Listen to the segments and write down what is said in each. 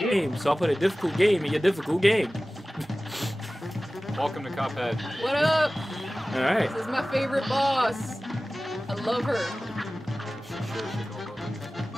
game, so I'll put a difficult game in your difficult game. Welcome to Cuphead. What up? All right. This is my favorite boss. I love her.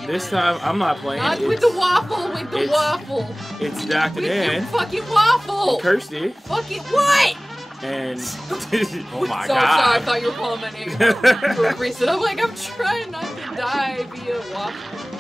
This time I'm not playing. Not with the waffle, with the it's- waffle. It's Dr. With your Dan, fucking waffle. Kirsty, Fucking what? and Oh my so, sorry, I thought you were calling my name for a reason. I'm like, I'm trying not to die via waffle.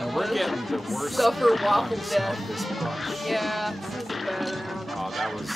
And we're getting the worst. Suffer waffle death. This bunch. Yeah, this is a bad round. Oh, that was.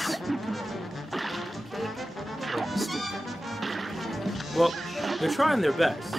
well, they're trying their best,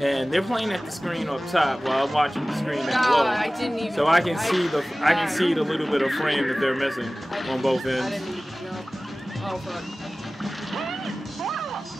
and they're playing at the screen up top while I'm watching the screen Ah, below. I didn't even. So I can see the I can see the little bit of frame that they're missing I on both I ends. didn't even jump. Oh fuck.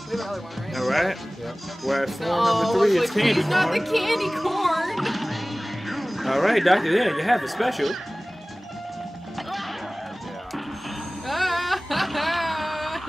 We have another one, right? All right. Yep. At form number three. it's It's like, candy please not the candy corn. All right, Doctor Dan, you have a special. Ah,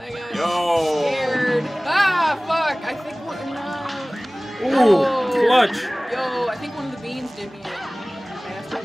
I got Yo. scared. Ah, fuck. I think one. No. Ooh, Oh. clutch. Yo, I think one of the beans did me in. Bastard.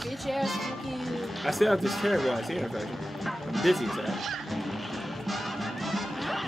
Bitch ass fucking. I still have this terrible ass ear infection. I'm dizzy as hell.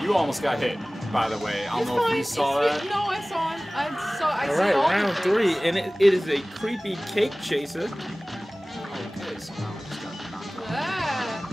You almost got hit, by the way. I don't It's know if fine, you saw it's- that. No, I saw him. I saw. I All see right, all round things. three, and it, it is a creepy cake chaser. Okay, so now I just got knocked out. Ah.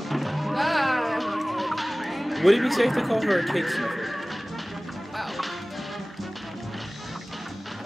Ah. Would it be safe to call her a cake sniffer? Wow.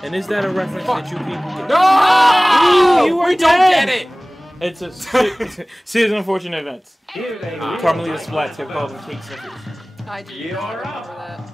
And is that a reference Fuck. that you people get? No! Ooh, you we are don't get it! It's a se- series of unfortunate events. Carmelita Spats have called them cake sniffers. I do not remember that.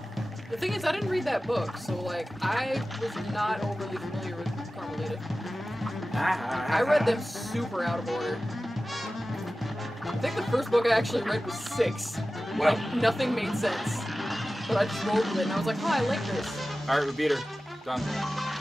The thing is, I didn't read that book, so like, I was not overly familiar with Carmelita. I read them super out of order. I think the first book I actually read was six. Wow. Like, nothing made sense. But I just rolled with it, and I was like, oh, I like this. Alright, we beat her. Done.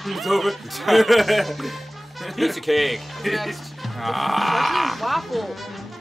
It's over. Piece of cake. Next. Ah. Waffle.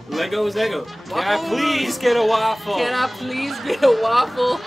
Lego is Lego. Can I please get a waffle? Can I please get a waffle?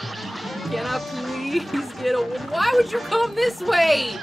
Can I please get a? Why would you come this way?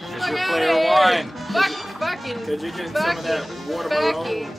Because Fuck you're player here. one. Fuck, fucking, Because you're getting some of that fucking,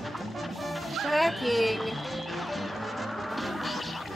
fucking,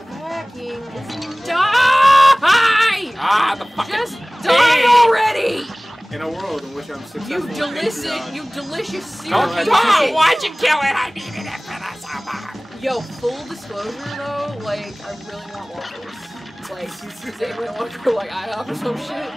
fucking, fucking. Die! Ah, the fucking. Just pig. die already! In a world in which I'm successful. You delicious, you delicious Don't syrupy die. shit. Why'd you kill it? I needed it for the summer. Yo, full disclosure though, like I really want waffles. Like, does anyone want to go like IHOP or some shit?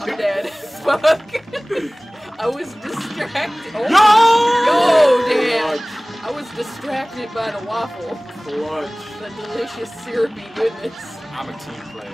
I'm dead. Fuck. I was distracted. Oh. No! Yo, damn. I was distracted by the waffle. Clutch. The delicious syrupy goodness. I'm a team player.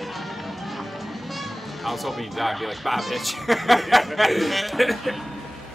I was hoping you'd die and be like, bye, bitch.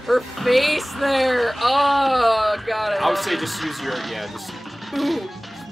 Her face there. Oh, God. I would say just use your, yeah, just boom,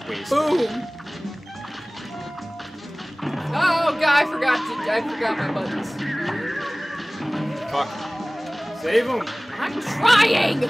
waste. boom. Oh, God, I forgot to. I forgot my buttons. Fuck. Save him. I'm trying!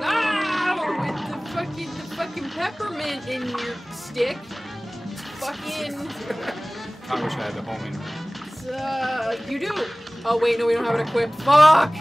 No! With the fucking the fucking peppermint in your stick. Fucking I wish I had the homing. uh, you do. Oh wait, no, we don't have it equipped. Fuck!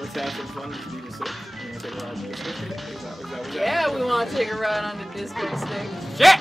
Let's have some fun. Just leave it sit. You wanna take a ride on this? Is that- is that what that- Yeah, we want to take a ride on the disco stick. Shit!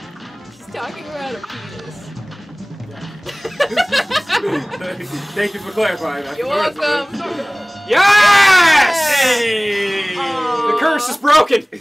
She's talking about a penis. Thank you for clarifying that. You're welcome. Yes! Hey! The curse is broken!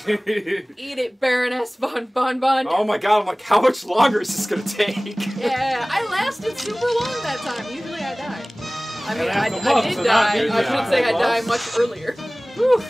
Eat it, Baroness Von Bon Bon. Oh my god, I'm like, how much longer is this gonna take? Yeah, I lasted super long that time. Usually I die. I mean, And I, after I did of not die. I shouldn't say I boss. died much earlier. Whew.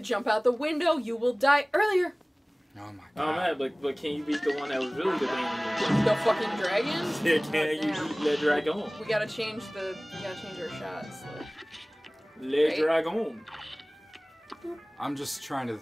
Jump out the window, you will die earlier. Oh my god. Oh god. man, but, but can you beat the one that was really debating? The fucking dragons? Yeah, can you Damn. beat Le Dragon? We gotta change the. We gotta change our shots. though. Le Right. Dragon. I'm just trying to.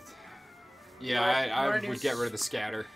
Yeah, I, I would get rid of the scatter.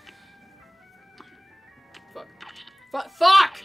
Fuck. Fu- fuck!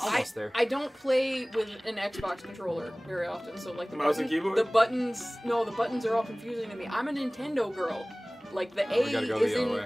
Almost there. I don't play with an Xbox controller very often, so like the Mouse and keyboard? The buttons, no, the buttons are all confusing to me. I'm a Nintendo girl. Like the A go is the in way.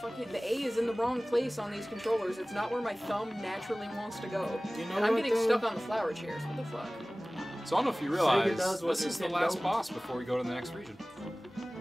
fucking the A is in the wrong place on these controllers. It's not where my thumb naturally wants to go. You know and I'm getting though? stuck on the flower chairs. What the fuck? So I don't know if you realize this is the last don't. boss before we go to the next region.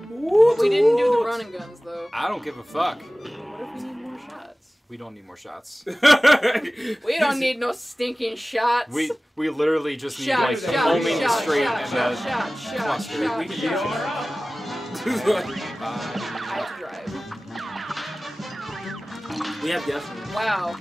What? We didn't do the running guns though. I don't give a fuck. What if we need more shots? We don't need more shots. We don't need no stinking shots. We we literally just need shot, like shot, the homing shot, straight shot, and uh, shot, the shot, shot, cluster. shot, We can shot. do it. I have to drive. we have guest rooms. Wow.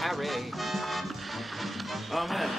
Harry. oh man.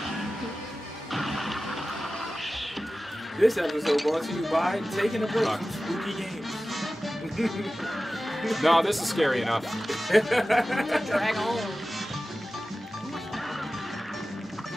This episode brought to you by taking a break Fuck. from spooky games. No, this is scary enough. Drag on.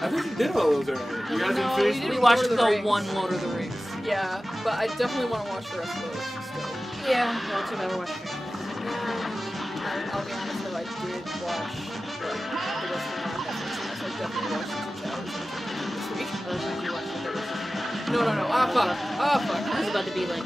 I thought you did all those already. You guys No, didn't we finish didn't. them? We watched the the one Lord of the Rings. Yeah, but I definitely want to watch the rest of those still. Yeah, no, too bad we're watching. I- I'll be honest though, I did watch like, the rest of the Netflix, so I definitely watched the two hours this week. Other times you watch the rest No, no, no. Ah, fuck. Ah, fuck. I was about to be like,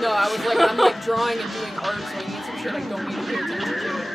No, I was like, I'm like drawing and doing art, so I need some shit I don't need to pay attention to.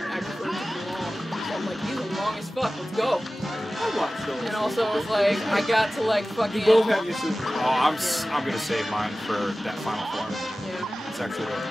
I'm like, these are long as fuck. Let's go. I watched those. And also, I was like, I got to like fucking. You both have your super. Oh, I'm s- I'm gonna save mine for that final form. Yeah. It's actually the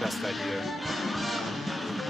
best idea.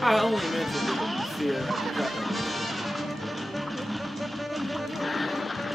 I only mentioned the fear of the cut.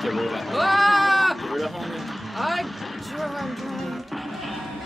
Get rid of that. Ah! Get rid of homie. I, I'm trying.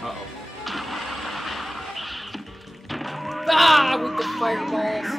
Uh oh. Ah! With the fireballs.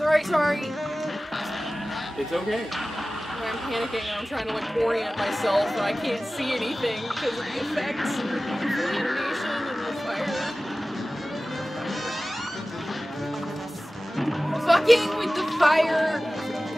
Sorry, sorry. It's okay. I'm panicking and I'm trying to like orient myself and I can't see anything because of the effects and the animation and the fire. Fucking with the fire!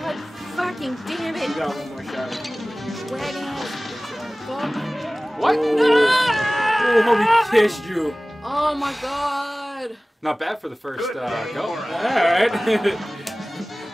God fucking damn it! You got one more shot. Fuck. What? Ah! Oh, homie kissed you. Oh my god! Not bad for the first uh, go. Alright.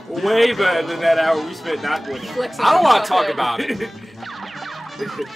Way better than that hour we spent not winning. Flex I don't want to talk about it.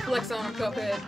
Flex on Cuphead.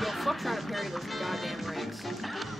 Yo, fuck trying to parry those goddamn rings.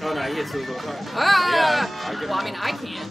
oh no, he hits those all the time. Ah! Yeah, I get well, I mean, I can.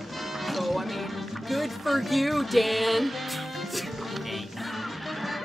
So, I mean, good for you, Dan.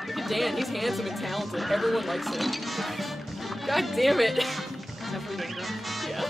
Look at Dan, he's handsome and talented. Everyone likes him. God damn it. Except for Yeah.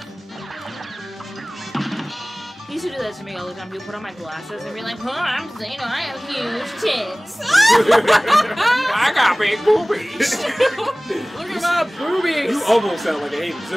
He used to do that to me all the time. He would put on my glasses and be like, huh, I'm saying I have huge tits. I got big boobies. Look at my boobies. You almost sound like an 80s.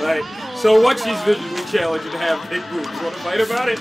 like, so what she's visually challenged to have big boobs. Want to fight about it?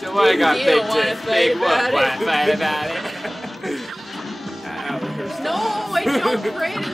So I got You big don't wanna tits, fight big about what? it. Wanna fight about it? No, I jumped right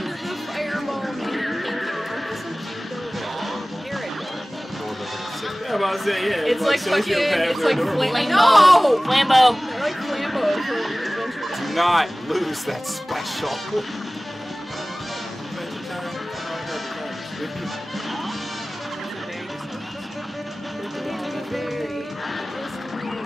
Yeah, I'm about to say, yeah. It's like fucking, it's like adorable. Flambo. No! Flambo. They're like Flambo from Adventure Do not lose that special.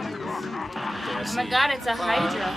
Oh my god, it's a Hydra.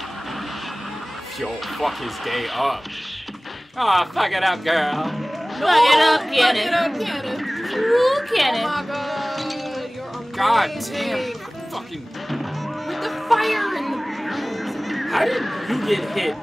Yo, fuck his day up. Ah, fuck it up, girl. Fuck it up, Fuck it it. up, get it. Ooh, Oh get it. my god, you're amazing. God damn. Fucking. With the fire and the... How did you get hit?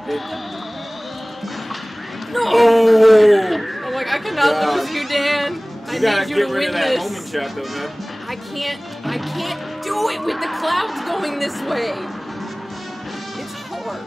No! Oh! I'm like, I cannot God. lose you, Dan. I You gotta need you get to rid win of that this. homing shot, though, man. I can't, I can't do it with the clouds going this way. It's hard.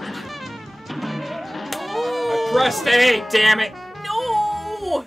I pressed A, damn it. No!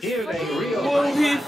Here's a real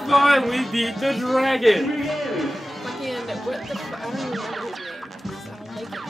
Well, we beat the dragon. Fucking, what the fu- I don't even remember his name. 'cause I don't like it.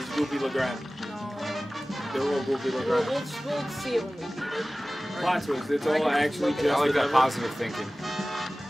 It's Goofy Legrand. No. They're all Goofy We'll, Legrand. we'll, we'll see it when we beat it. Plot twist. It's all actually look it just I like a that devil. positive thinking.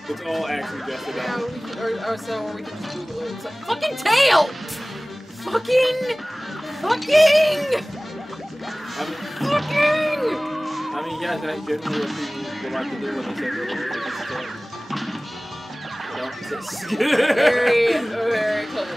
It's all actually just a Yeah, we can, or, or so, or we can just Google it. It's like, fucking tail! Fucking! Fucking! I mean, Fucking! I mean, yes, that's generally what people like to do when they say they're looking for this stuff. But Very, very clever.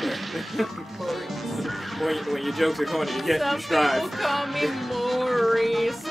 When, when your jokes are corny, you get Some you strive. people call me Maurice.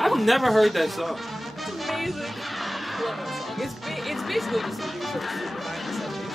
I've never heard that song. It's amazing. Love that song. It's, ba- it's basically just a dude was super high in the 70s.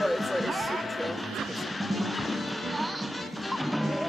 But it's like, it's super chill.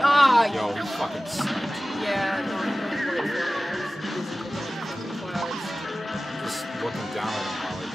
Ah, Yo, fucking sniped. Yeah, no, I'm going for it. Yeah, I was busy looking at the clouds. Just looking down at him while he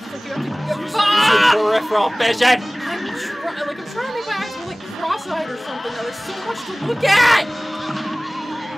It's like you have to get Use, Ah! use your peripheral vision! I'm try- like I'm trying to make my eyes go like cross-eyed or something. Now there's so much to look at.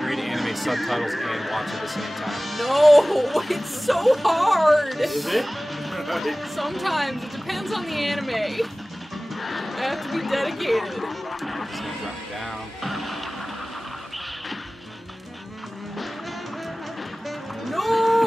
Read anime subtitles and watch at the same time. No, it's so hard. Is it? Sometimes it depends on the anime. I have to be dedicated. Just gonna drop it down.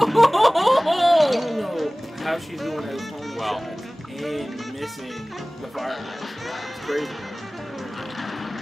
I don't know how she's doing those homing Well. shots and missing the fire. It's crazy.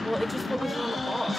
Well, it just focuses on the boss.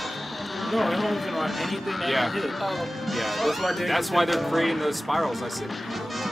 No, it homes in on anything that Yeah. you hit. Oh, Yeah, That's why they- that's why they're creating those spirals. I said,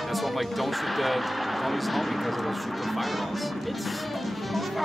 that's why I'm like, don't shoot the, don't use homing because it'll shoot the fireballs. it's Oh,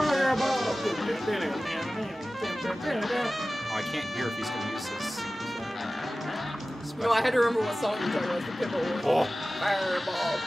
I can't hear if he's gonna use his. No. I had to remember what song you're talking about. The Pippa one. Oh, Fireball.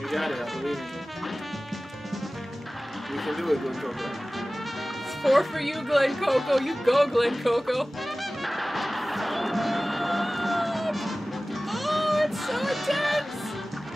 You got it, I believe in you. You can do it, good Coco. It's four for you, Glen Coco. You go, Glen Coco. Oh, it's so intense.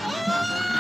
Oh!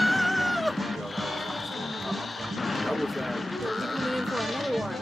That was that. Coming in for another one.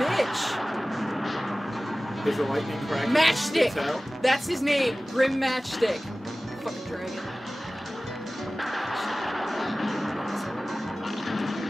Bitch. Is the lightning crack? Matchstick. That's his name. Grim Matchstick. Fucking dragon.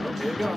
Okay, go.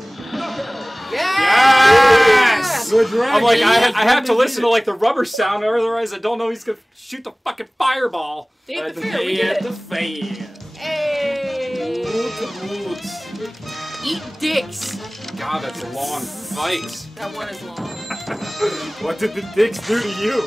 Yeah! Yes! Good dragon. I'm like, I, I have to listen to like the rubber sound, otherwise I don't know he's gonna shoot the fucking fireball. Date At the the fair. We fair, did the it. fair. Hey! Roots, roots. Eat dicks. God, that's a long fight. That one is long. What did the dicks do to you?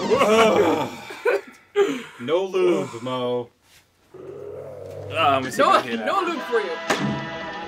no lube, Mo. Oh, let me No, I can hear that. no loot for you.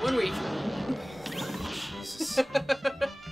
One week. Jesus.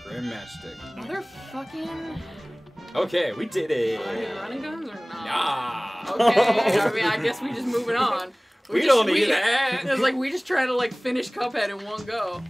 Grim matchstick. Motherfucking. Okay, we did it. Are they running guns or not? Nah. Okay, I mean, I guess we just moving on. We just- don't need that. It's like we just try to like finish Cuphead in one go.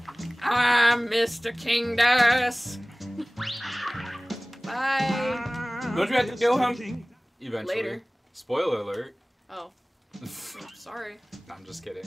I'm Mr. King Dice. Bye. Don't you have to kill him? Eventually. Later. Spoiler alert. Oh, sorry. I'm just kidding.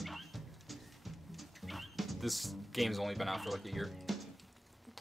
This game's only been out for like a year.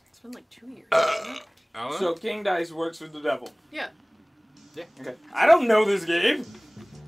It's been like two years. Uh. hasn't it? I don't So. King Dice works with the devil. Yeah. Yeah. Okay. I don't know this game.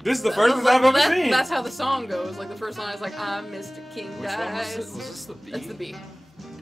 This is the first Well, one I've ever that- seen. That's how the song goes. Like the first line is like, I'm Mr. King Which one was it? Was this the B? That's the B.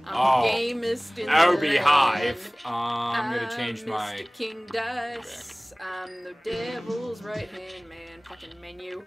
I'm Oh. the gamest in the Arby land. Hive. Um, I'm gonna change I'm my. Mr. King Dice. I'm the devil's right hand man. Fucking menu.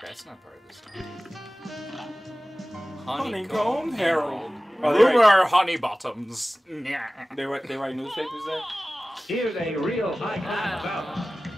That's not part of this song. Honeycomb Herald. Oh, they, Rumor write, honey bottoms. Nah. they, write, they write newspapers there? Here's a real high class ballad.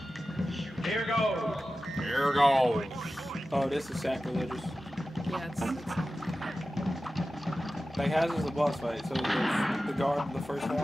Here goes. Here goes. Oh, this is sacrilegious. Yeah, it's, it's Like, how's this a boss fight? So the, the guard, the first one?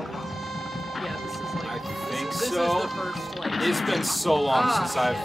yeah. This is like. I think this so. is the first like. It's been so long Ah, since I've.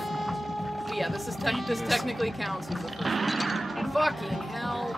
shit. Yeah, this is tec- this Yes. technically counts as the first. one. Fucking hell.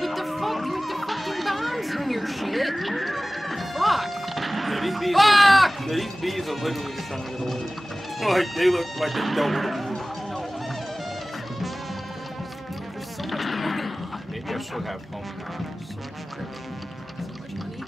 What the fuck? With the fucking bombs in your shit. Fuck. Yeah, these bees. Fuck. Yeah, these bees are literally just trying to get. Like, they look like they don't want to No. There's so much going. Maybe I should have home on. So much dripping. So much honey.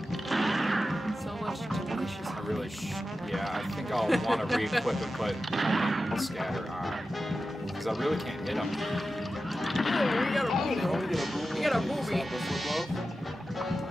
So much delicious. I really sh- yeah, I think I'll want to re-equip and put homing scatter uh, on. Because I really can't hit them. Oh, we got a booby. We got a booby.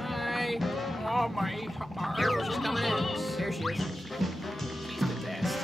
Hi. Oh my Here, she's coming in. There she is. He's the best.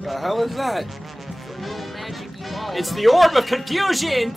The hell is that? The little magic you all of It's the orb of confusion.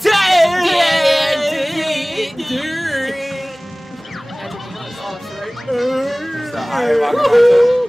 Magic Emo sauce, right? It's the Eye of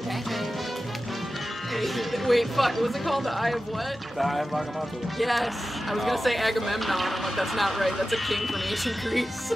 Agamotto. Wait, fuck, what's it called? The Eye of what? The Eye of Agamotto. Yes. I was Oh. gonna say Agamemnon. I'm like, that's not right. That's a king from ancient Greece.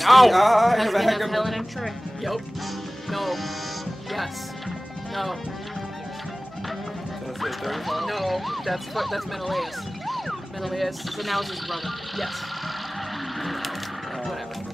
No. Husband of Helen and Troy. yup. No. Yes. No. No. That's fu- that's Menelaus. Menelaus. So now it's his brother. Yes. Uh, Whatever. I'm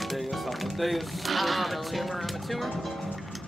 a tumor. I'm a tumor.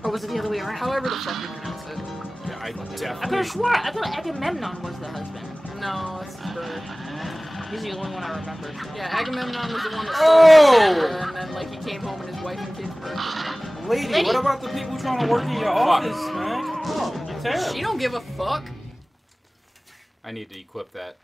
Or was it the other way around? However the fuck you pronounce it. Yeah, I I could have swore. I thought Agamemnon was the husband. No, that's his. He's the only one I remember. So. Yeah, Agamemnon was the one that Oh! stole and then like he came home and his wife and kids were. Lady, Lady. what about the people trying to work in your office, man? Come on, you're oh, terrible. She don't give a fuck. I need to equip that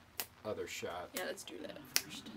other shot. Yeah, let's do that first.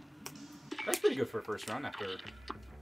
That's pretty good for a first run after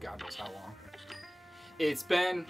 God knows how long. It's been.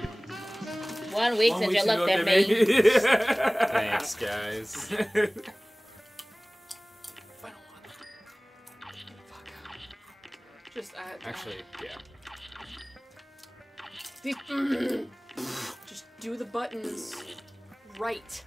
One week One since week you ago, looked at me. Thanks, guys. Final one. Fuck. Just I. Actually, yeah. Just do the buttons right.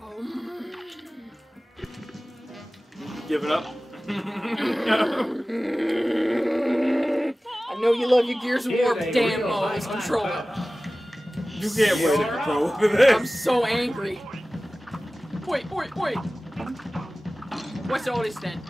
Oh. Give it up. I know you love your Gears of War, but damn, Mo, high controller. You can't play the control over I'm so angry. Wait, wait, wait. What's all this then?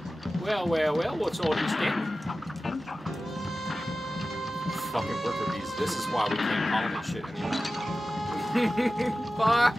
Well, well, well, what's all this then? Fucking worker bees. This is why we can't pollinate shit anymore. Fuck.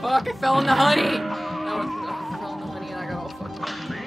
Fuck, I fell in the honey. No, uh, I fell in the honey and I got all fucked up.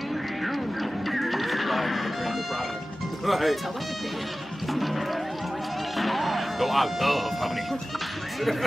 Like, Tell that to Dan. Though I love honey.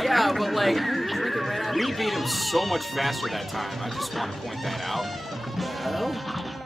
Yeah, but like, right. We beat him so much faster that time. I just want to point that out.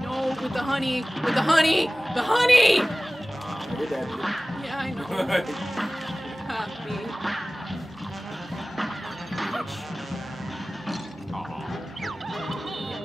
No, with the honey. With the honey. The honey! Um, your dad Yeah, I know. did. Ha,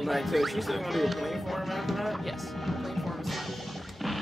Like, so she's still gonna do a plane for him after that? Yes.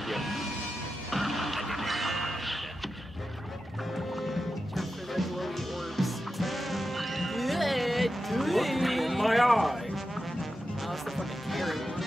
Look in my eye. Oh, the fucking carrot one.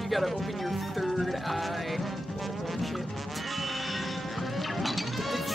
You gotta open your third eye.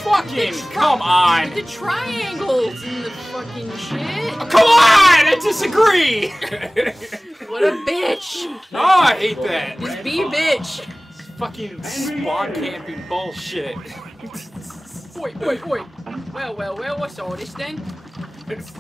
Fucking come on! The triangles in the fucking shit. Oh, come on! I disagree! What a bitch. oh, I hate that. Just be a bitch. Fucking spawn camping bullshit. Wait, wait, wait. Well, well, well, what's all this then? That's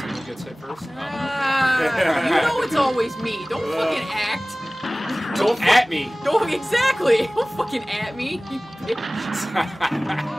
who gets hit first. Ah, you know it's always me. Don't fucking act. Don't at me. Don't exactly. Don't fucking at me. You bitch.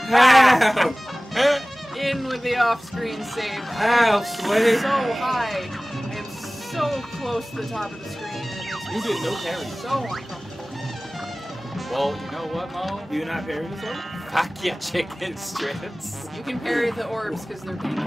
No! In with the off-screen save. Ow, So high. I am so close to the top of the screen. and it makes me You did no parry. So uncomfortable. well, you know what, Mo? Do you not parry yourself? Fuck your chicken strips. You can parry the orbs because they're pink.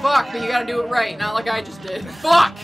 Fuck, but you gotta do it right, not like I just did. Fuck!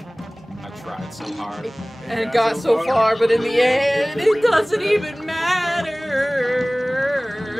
I tried so hard. And it got so far, but in the end, it doesn't even matter.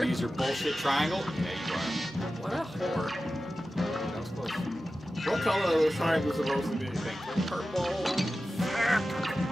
Use your bullshit triangle. Yeah, you are. What a whore. That was close. What color are those triangles supposed to be? Purple.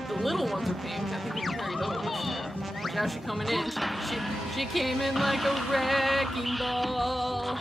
The little ones are pink. I think we can carry those. Now she coming in. She, she, she came in like a wrecking ball.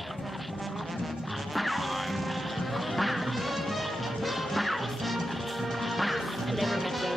I never meant to.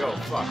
Yo, fuck.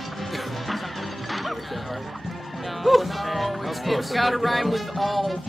No, it. No, it's, it's gotta rhyme with all.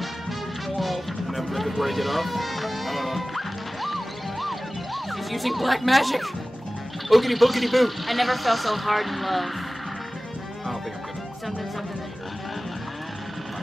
Wall. Never meant to break it off. I don't know. She's using black magic. Boogity boogity boo. I never felt so hard in love. I don't think I'm gonna. Something, something.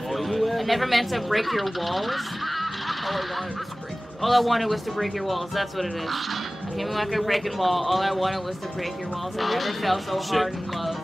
Well, I never meant to break your walls. All I wanted was to break the All I wanted was to break your walls. That's what it is. I came in like a breaking wall. All I wanted was to break your walls. I never felt so Shit. hard in love.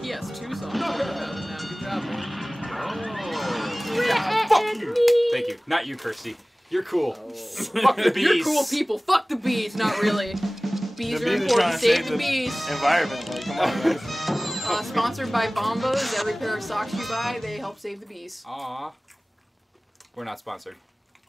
He has two songs about it now. Good job, man. Oh. Fuck you. Thank you. Not you, Kirsty. You're cool. Fuck the bees. You're cool people. Fuck the bees. Not really. Bees The are bees are important. trying to Save save the the- bees. Environment, like, come on, guys. Uh, sponsored by Bombas. Every pair of socks you buy, they help save the bees. Aw. We're not sponsored.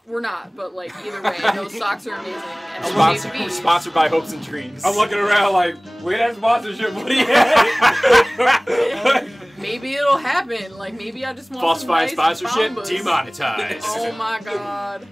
We're not, but like either way, those socks are amazing. And they save Sponsored, the we're bees. sponsored by Hopes and Dreams. I'm looking around like, where that sponsorship money at? Maybe it'll happen. Like maybe I just want Falsified some nice sponsorship Bombas. demonetized. Oh my god.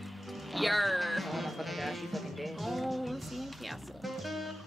Yer. Oh my fucking gosh, you fucking did. Oh, Lucian Castle.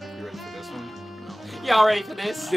You ready for this one? Y'all ready for this?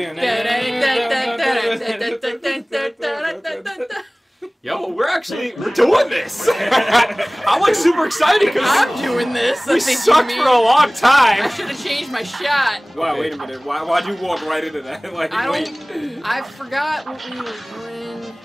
Yo, we're actually we're doing this. I'm like super excited because I'm doing this. I we sucked for a long time. I should have changed my shot. Wow, wait a minute. Why, why'd you walk right into that? Like, I wait. don't. I forgot what we were doing.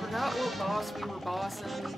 Forgot what boss we were bossing.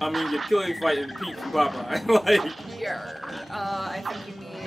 I mean, you're killing fighting Pete Popeye. like, Here. Uh, I think you mean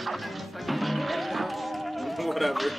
fucking. whatever.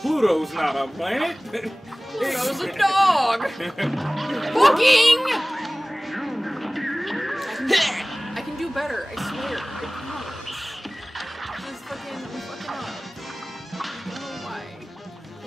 Pluto's not a planet. Pluto's a dog. Fucking. I can do better. I swear.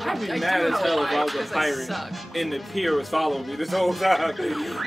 I'd be I mad as hell if I was a pirate suck. and the pier was following me this whole time.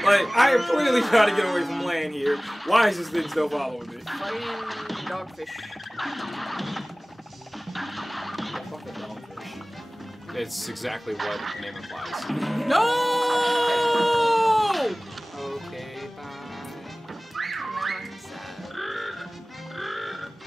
like, I am clearly trying to get away from land here. Why is this thing still following me? Fighting dogfish. Fucking dogfish. It's exactly what the name implies. No! Okay, bye.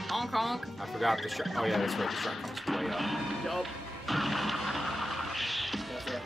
Honk honk. I forgot the shark. Oh yeah, that's right. The shark comes way up. Yup. That's what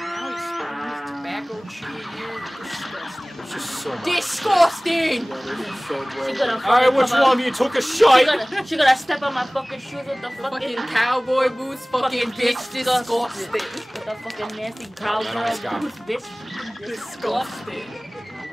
Now he's spraying his tobacco chew here. Disgusting. It's just so much. Disgusting! it is. Yo, this is so She gross. gonna All right, fucking which one of you took a She shite? gonna, she gonna step on my fucking shoes with the Fucking fucking, cowboy boots, fucking, fucking bitch, disgusting. with the fucking nasty cowgirl Nice boots, bitch. Disgusting.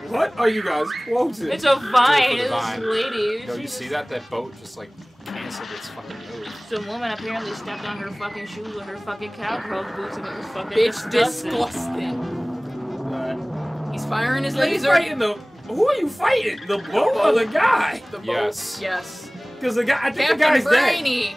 What are you guys quoting? It's a vine. the This vine. lady. Yo, you see that? That boat just like canceled its fucking move. Some woman apparently stepped on her fucking shoes with her fucking cowgirl boots and it was fucking Bitch, disgusting. disgusting. Uh, He's firing his are you laser. fighting the? Who are you fighting? The boat or the guy? The boat. Yes. Yes. Because the guy, I think Captain the guy's dead. Brainy.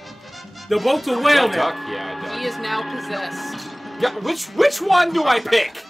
The boat's a whale Duck, now. yeah, He is now possessed. Yeah, which which one do I pick?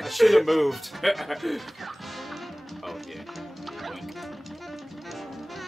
I should have moved. Oh yeah. Wink.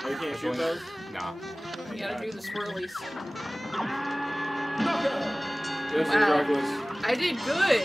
Oh, you can't shoot those. Nah. You gotta do the swirlies. This is Wow. reckless. I did good,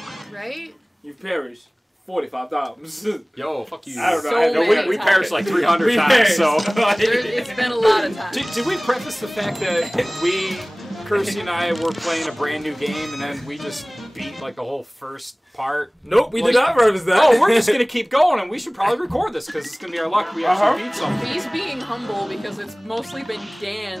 right? You've perished forty-five times. Yo, fuck you. I don't know. So I know we, we perished like 300 times, so. There, it's been a lot of time. Did, did we preface the fact that we, Kirsty and I, were playing a brand new game and then we just beat like the whole first part? Nope, we Like- did not preface that. Oh, we're just gonna keep going and we should probably record this because it's gonna be our luck. We actually Uh-huh. beat something. He's being humble because it's mostly been Dan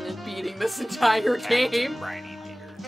beating this entire game. Briny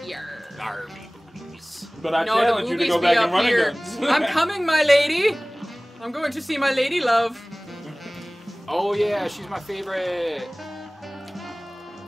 beer. Army boobies. But I No, challenge you to go back and run here. guns. I'm coming, my lady. I'm going to see my lady love. Oh yeah, she's my favorite.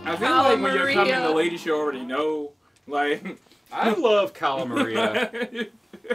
I feel like when you're coming, the ladies should already know. Like, I love Cala Maria.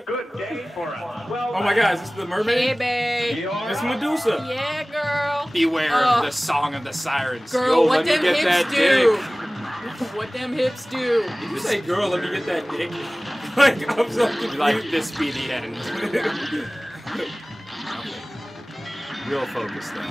Good day for a well. oh my God, is this the mermaid? Baby. It's Medusa. Yeah, girl. Beware Oh. of the song of the sirens. Girl, Yo, what let me them get hips that do? dick. what them hips do? Did you say, girl, let me get that dick? like, I'm so confused. Like this be the end. Real focus though.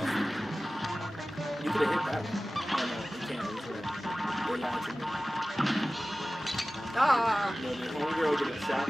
You could have hit that one. Ah. No, the homegirl get a shot.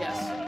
Yes.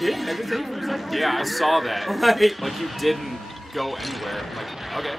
Yeah, I for a second. Yeah, I saw that. Like, Like you didn't go anywhere. Like okay.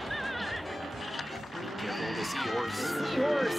Careful the seahorse. Yours.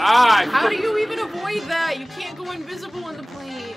Ah! How do you even avoid that? You can't go invisible in the plane.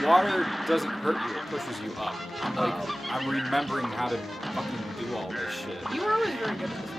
The water doesn't hurt you; it pushes you up. I'm like, Oh. I'm remembering how to fucking do all this shit. You were always very good at this.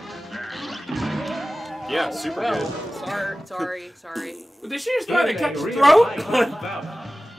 Yeah, super Well, good. sorry, sorry, sorry. did she just try to cut a your throat?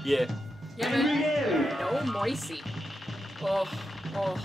Yeah. Yeah, man. No moisey. Oh, oh.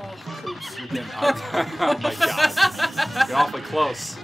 Oh, coops. You're getting- oh my god. You're awfully close.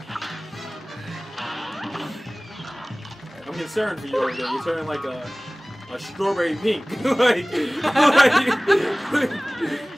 I'm concerned for you over there. You're turning like a a strawberry pink. like, like,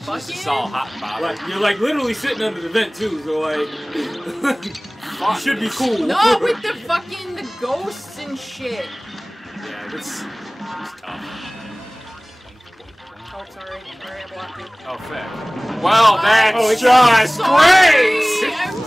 It's just all hot and like you're like literally sitting under the vent too. So like you should be cool. No, with the fucking the ghosts and shit. Yeah, this is tough. Oh, sorry. Sorry, I blocked you. Oh, fair. Well, that's Oh, it's just great!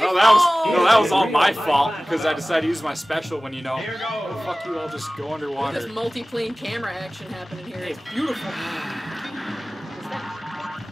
No, that was no, that was all my fault because I decided to use my special when you know. Here goes. fuck you! I'll just go Look at underwater. this multi-plane camera action happening here. It's beautiful.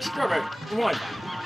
Strawberry. Come on.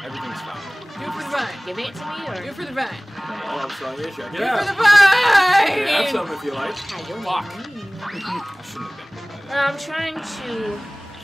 Everything's fine. Do it for the vine. Give it to me or Do it for the vine. Oh, I'm sorry. Yeah, sure. Do it for out. the vine. Have some if you like. I don't Fuck. know. I shouldn't have been. hit by that. I'm trying to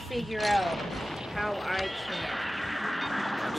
figure out how I can I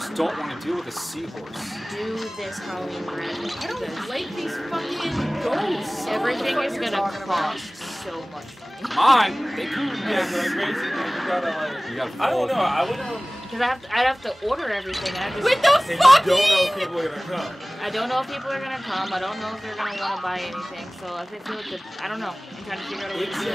just don't want to deal with a seahorse. do this Halloween brand. I don't like these fucking ghosts. Everything What is you're gonna cost so much money. Come on, they come. Yeah, so like basically you gotta like. You gotta I don't fold. know. I wouldn't. Because I have to, I'd have to order everything. I just With the And you don't know if people are gonna come. I don't know if people are gonna come. I don't know if they're gonna want to buy anything. So I feel like the, I don't know. I'm trying to figure out a way to do it.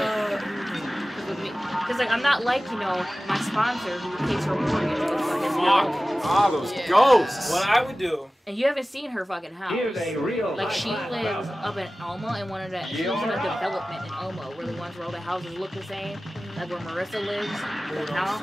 Uh, uh. Because like I'm not like you know my sponsor who pays her mortgage with fucking Fuck. no. Ah, those Yeah. ghosts. What I would do. And you haven't seen her fucking house. Here's a real Like she lives up in Elma in one of the she lives in a development in Elma where the ones where all the houses look the same. Like where Marissa lives. Like now.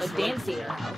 Like Dan's seen her house.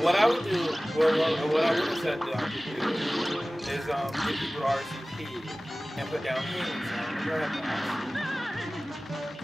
What I would do, what, what, what I would have said that I could do, is um, give people RSVP and put down payments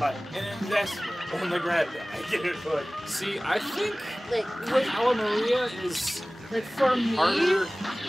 on the. Like an investment on the grab bag. Like, See, I think Like with with Maria is like for me harder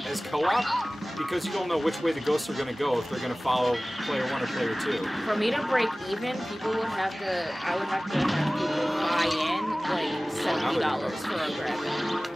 as co-op because you don't know which way the ghosts are gonna go if they're gonna follow player one or player two. for me to break even, people would have to I would have to have people buy in like seventy dollars for a grab bag.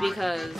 Because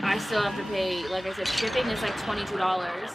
I still have to pay like I said, shipping is like twenty two dollars.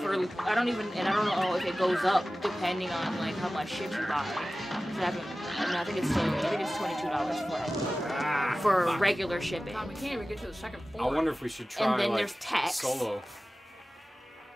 For I don't even and I don't know if it goes up depending on like how much shit you buy. 'Cause I haven't I, mean, I think it's still I think it's twenty two dollars flat for ah, regular shipping. God, we can't even get to the second floor. I wonder if we should try And then like there's tax. solo.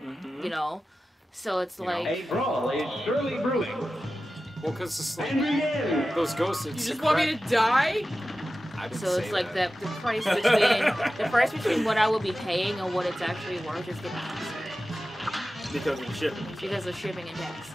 Mm-hmm. You know? So it's You know. like A brawl is surely brewing. Well, because it's And like those ghosts. You just want me to die? So it's like that. the, the price between the price between what I will be paying and what it's actually worth is getting Because of the shipping. because of shipping and tax.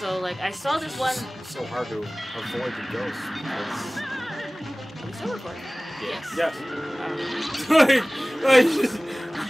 So like I saw this one. It's so hard to avoid the ghosts because Are we still recording? yes. Yes. Um, like, like just.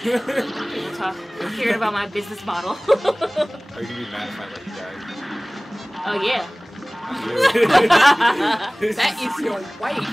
we'll talk. Hearing about my business model. Are you gonna be mad if I let you die? oh yeah. That is your wife.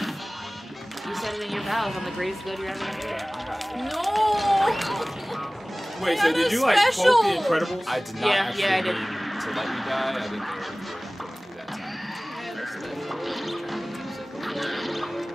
You said it in your vows. I'm the greatest good you're ever gonna get. No. Wait, so did you like quote the Incredibles? I did not Yeah, actually yeah, I did. to let you die. I didn't know you were going through that time.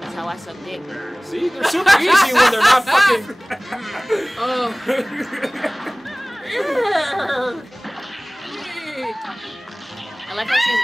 That's how I suck dick. See, they're super easy when they're not fucking. Oh. I like how she's.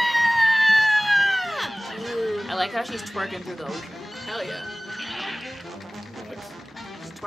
I like how she's twerking through the ocean. Hell yeah.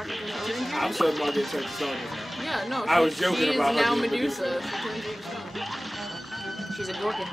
She's twerking through the ocean. I'm so about to get turned to stone. Yeah, no. I she- was joking she is about her now being Medusa. She turns into stone. She's a Gorgon.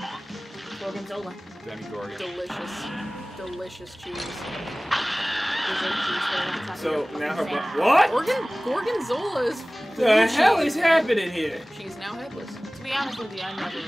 Gorgonzola. Demogorgon. Delicious. Delicious cheese. There's a cheese there on top of So now her fucking bu- what? Gorgon Gorgonzola is The hell is happening here? She's now headless. To be honest with you, I never know.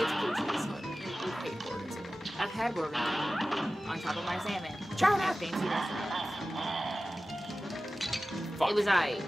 It's blue cheese. son. You, you hate Gorgonzola. I've had Gorgon on top of my salmon. Chowder. Fancy restaurants. Fuck. It was I.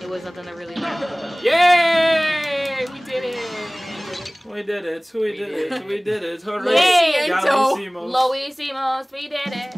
It was nothing to really know. Yay! We did it. We did it. We did it. We did it. Hooray. Yay! Gallisimos. Loisimos, we did it.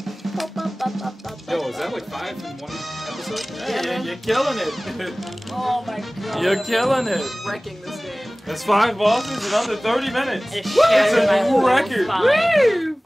Yo, is that like five in one episode? Hey, you're, you're killing it. Oh my god. you're killing it. Wrecking this game. That's five bosses in under 30 minutes. It That's a new record. spine.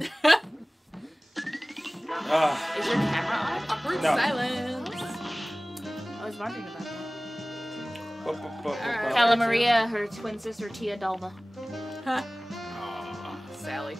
Woo! Ah, Is your camera on? Awkward No. silence. I was wondering about that. Alright. Cala Maria, her twin sister Tia Dalma. Aw, Sally.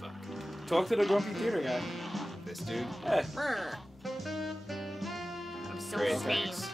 fuck. Talk to the grumpy theater guy. This dude. Yeah. I'm so Great, ashamed. thanks.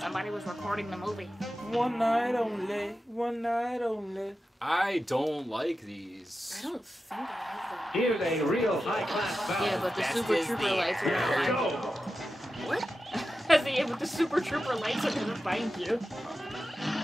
Somebody was recording the movie. One night only. One night only. I don't like these. I don't think I have Here's a real high-class bout. Yeah, but the That's Super Trooper the- lights are Here gonna we find go. that. What? I said, yeah, but the Super Trooper lights are gonna find you.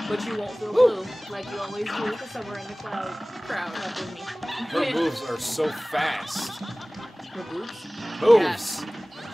But you won't feel blue, like you always do because somewhere in the cloud. Proud. Not with me. Her moves are so fast. Her boobs? Moves.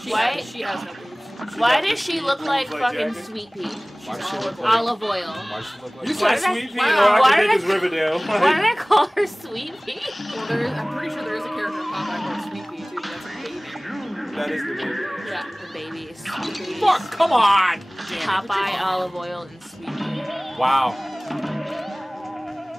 She, Why- she has no boobs. Why does she look like like fucking Jackie? Sweet Pea? Why does she Olive Oyl. like? Olive Oyl. Why does she look like? You said did Sweet Pea, or I why can did think I- it's Riverdale. Why did I call her Sweet Pea? Well, there is, I'm pretty sure there is a character in Popeye called Sweet Pea, too. That's a baby. that is the baby. Yeah. The baby is Sweet Pea. Fuck! Come on! Damn. Popeye, Olive Oyl, and Sweet Pea. Wow.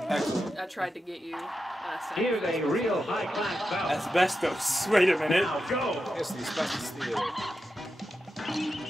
Excellent. I tried to get you. Uh, Here's a real high-class bout. Asbestos. Wait a minute. Now go. Yes, the asbestos theater.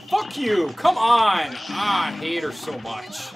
Fuck you! Come on! Ah, I hate her so much.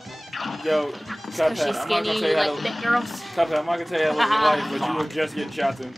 Yo, Because Cuphead, I'm not gonna tell you you how like to. thick girls. Cuphead, I'm not gonna tell you how to live your life, but you were just getting shot in.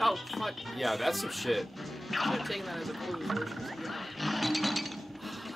Oh, fuck. Yeah, that's some shit. I should have taken that as a clue. where she was going.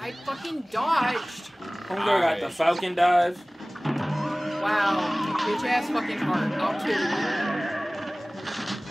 I fucking dodged. Homegirl got the Falcon dive. Wow. Bitch ass fucking heart. I'll kill you.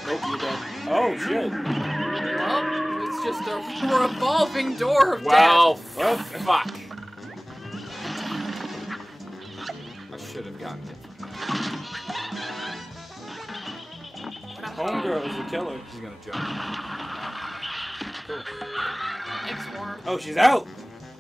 Nope, you're dead. Oh shit. Well, it's just a revolving door of Well, Well, fuck. I should have gotten it from that. death. Homegirl is the killer. She's gonna jump. X-Worm. Oh, she's out.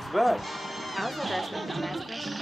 She's back. I was about to ask a dumbass question.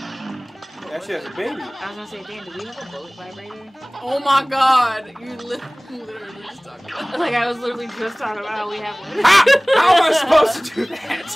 Yeah, she has a baby. I was gonna say, Dan, do we have a boat vibrator? Oh my god. You li- literally just talked about Like, I was literally just talking about how we have one. How, how am I supposed to do that?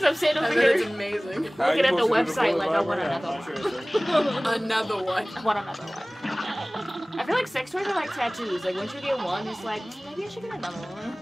so I'm sitting I over bet it's amazing. How looking at the supposed to do website like I want another one. Another one. I want another one? I feel like sex toys are like tattoos. Like, once you get one, it's like, "Mm, maybe I should get another one.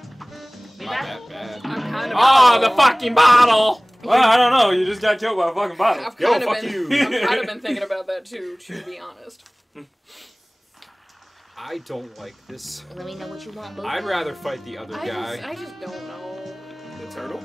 Maybe Not that bad. I'm kind of. Oh, the fucking bottle! Well, I don't know. You just got killed by a fucking bottle. I've Yo, fuck been, you. I've kind of been thinking about that too, to be honest. I don't like this. Let me know what you want, boo. I'd rather fight the other I guy. just, I just don't know. The turtle?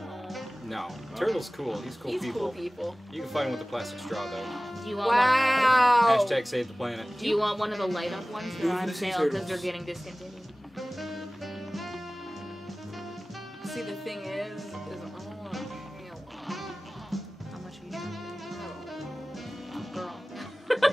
No, oh. Turtle's cool. He's cool He's people. cool people. You can fight him with a plastic straw though. Do you want Wow. Hashtag save the planet. Do you want one of the light up ones? Do They're on sale because they're getting discontinued.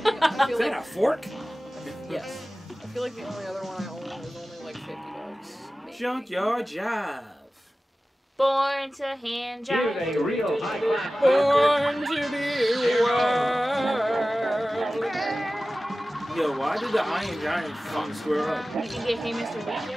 I feel Is that like a fork? yes. I feel like the only other one I own is only like fifty bucks. maybe. Junkyard Jive. Born to hand Here's jive. a real high-class bout. Born to be wild. Yo, why did the Iron Giant fucking square up? You can get Hey Mr. DJ.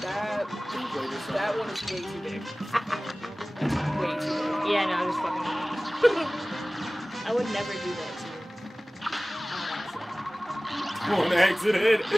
That Can you play this song? that one is way too big. That's way too big. Yeah, no, I'm just fucking. I would never do that to you. On accident.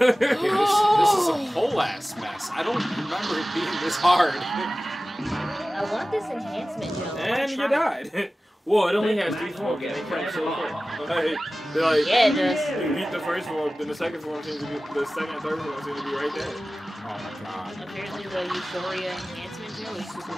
This, this is a whole ass mess. I don't remember it being this hard. I want this enhancement gel. And you died. Whoa, it only has three forms and they come so quick. Like, they're like, Yeah, it does. you beat the first form, then the second form seems to be, the second and third form seem to be right there. Oh my god. Apparently the Euphoria enhancement gel is super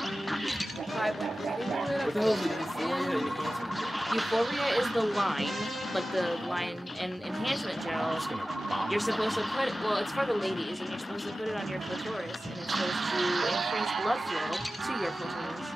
good. I went reading it. What the hell is Euphoria is the line, like the line and enhancement I'm gel. just gonna bomb. You're supposed to put it, well, it's for the ladies, and you're supposed to put it on your clitoris, and it's supposed to increase blood flow to your clitoris,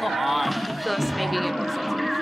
Come on. thus making it more sensitive.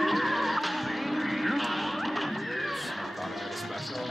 Thought I had a special.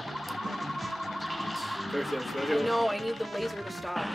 First step, special. No, I need the laser to stop.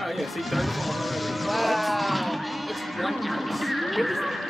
Oh yeah, see, third form. Wow. It's one ounce. How it? Uh,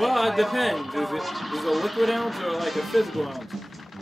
Well, it depends. Is it is it a liquid ounce or like a physical ounce?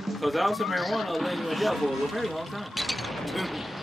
Because ounce of marijuana will lay you in jail for a very long time.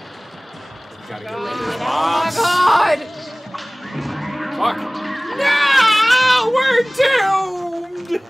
Gotta get rid of this Oh my god! Fuck.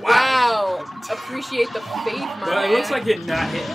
Wow. Appreciate the faith, my But it looks like it not hit.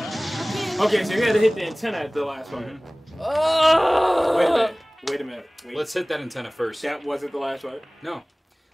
Okay, so you had to hit the antenna at the last one. Oh. Wait a minute. Wait a minute. Wait. Let's hit that antenna first. That wasn't the last one. No.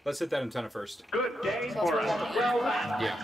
Let's hit that antenna first. Good day So for that's a what we have to 12 ounce. Yeah.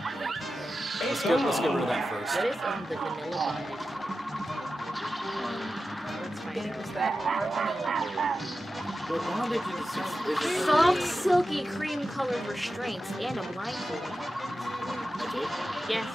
Let's get let's get rid of that first. What is in the vanilla bondage? Let's find out. that hard But bondage is, is Soft, silky, cream-colored restraints and a blindfold. Yes.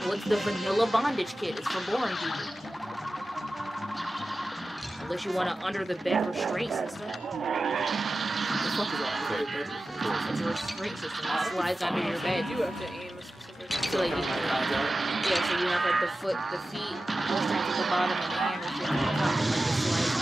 Well, it's the vanilla bondage kit. It's for boring people. Unless you want an under-the-bed restraint system. the fuck is that? It's a restraint system that slides under your bed. You do have to aim. So like, you, yeah, so you have like the foot, the feet, restraints at the bottom, and the hand restraints at the top, and like the bed.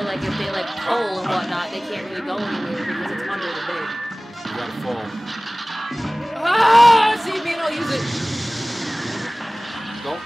So like if they like pull and whatnot, they can't really go anywhere because it's under the bed. You gotta fall. Ah! See, me, I'll use it. Don't.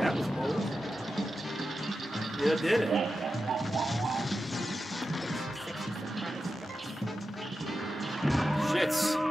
That was bold. Yeah, did it. Shits.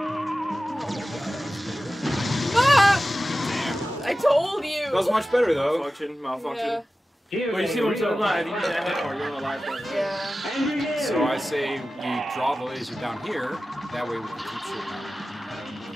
Told you. That was much better though. Malfunction, malfunction. Yeah. But you see what I'm talking about? If you do that or you're on a live thing. Yeah. So I say we draw the laser down here. That way we can keep shooting.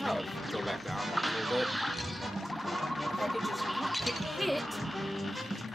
Oh, Go back down a little bit. if I could just get hit.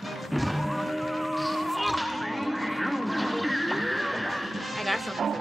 I got something.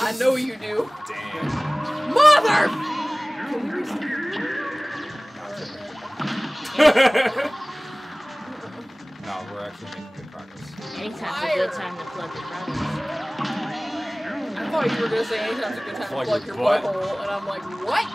I know you do. Damn. Mother! No, we're actually making good progress. Anytime's a good time to plug your brothers. I thought you were gonna say anytime's a good time to Plug plug your your butt. butthole, and I'm like, what?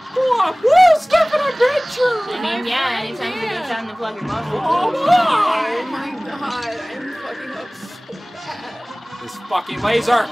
Woo! Step an adventure! I mean, yeah, anytime's a good time to plug your Oh butthole. Oh my god, I'm fucking up so bad. This fucking laser.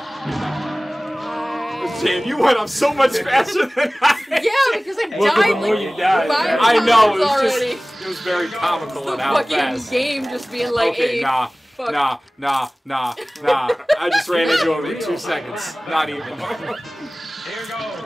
I- Damn, you went up so much faster than I. Yeah, because I Well, died the more like you die, five I know it was already. just it was very comical the at how fucking fast. game just being like, okay, hey, nah, fuck. nah, nah, nah, nah. I just ran into him in two seconds. Not even. Here goes.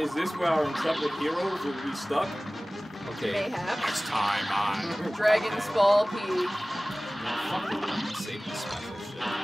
Is this where our intrepid heroes will be stuck? Okay. Mayhap. Next time on Dragon's Ball P.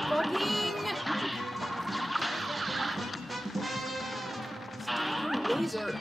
fucking safety special shit. Fucking. Laser.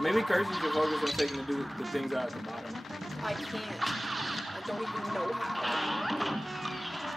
Maybe Kirste should focus on taking the, do, the things out at the bottom. I can't. I don't even know how.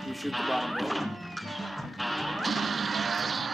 You shoot the bottom row.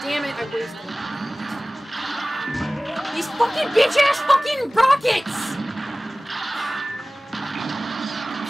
Damn it, I wasted. These fucking bitch ass fucking rockets!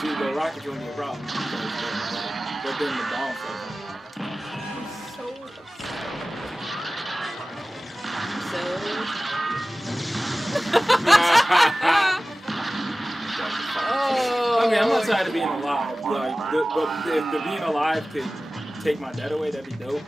See, the rockets won't be a problem. they're- doing the bomb stuff. I'm so Oh. I mean, I'm not tired of being oh. alive. Like, the, but if the being alive could take my dead away, that'd be dope.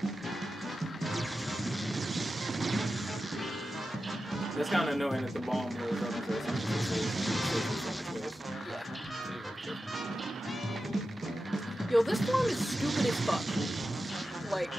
That's kind of annoying if the bomb goes up into something so safe- safe in so much ways. Yo, this form is stupid as fuck. Like,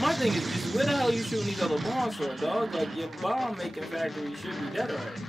my thing is, is where the hell you shooting these other bombs for, dog? Like, your bomb making factory should be dead already.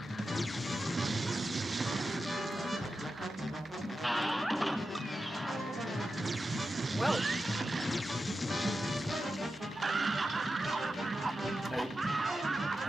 Well,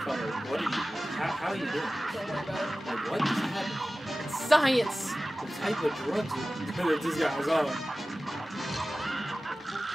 Like, what are you, how, how are you doing? don't worry about it. Like, what is happening? It's science. The type of drugs that this guy was on.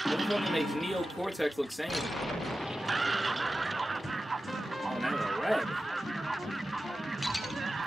What the fuck makes Neo Cortex look sane? Oh, now they're red.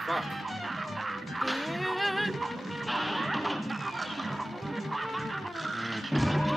Fuck.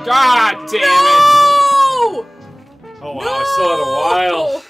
God damn it! No! Oh wow, I saw had a while.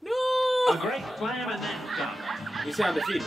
No! A great slam and then some. You sound defeated.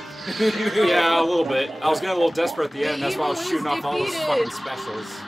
Yeah, a little bit. I was getting a little desperate at the end. That's why I was shooting is off all those defeated. fucking specials.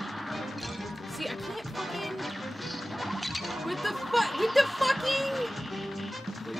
The fu- with the fucking.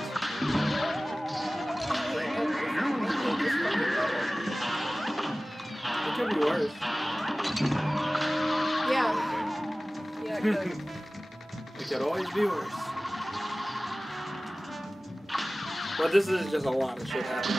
Because could be worse. Yeah. Yeah, good. It could always be worse. But this is just a lot of shit happening.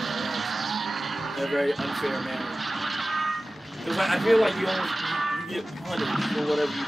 In a very unfair manner. Because I I feel like you almost you, you get punished for whatever you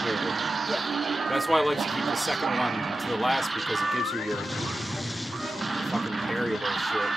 first. That's why I like to keep the second one to the last because it gives you your fucking variable shit.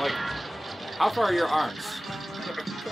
Like, how far are your arms?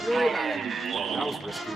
That was risky.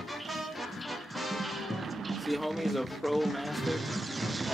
See, homie's a pro master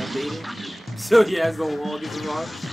at dating, so he has the longest arms.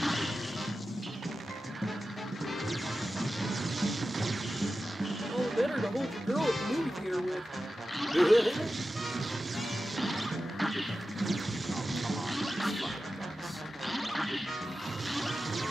Better to hold your girl at the movie theater with.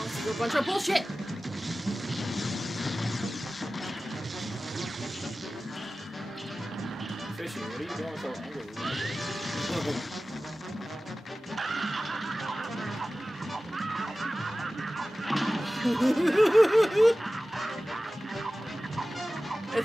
This is a bunch of bullshit. Fishy, what are you doing so angry?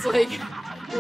It's like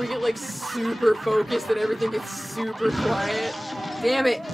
we get like super focused and everything gets super quiet. Damn it!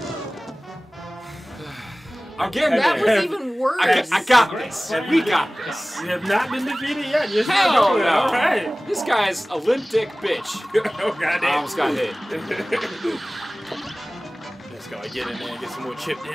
I'm getting That there. was even worse. I, I got this. We got this. You have not been defeated yet. You're Hell no. All right. This guy's a limp dick bitch. oh I goddamn. almost got hit. Let's go. I Get in there and get some more chipped in.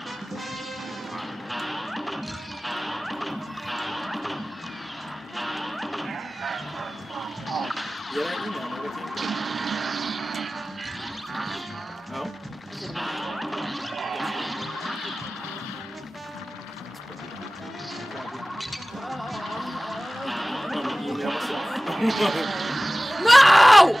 No!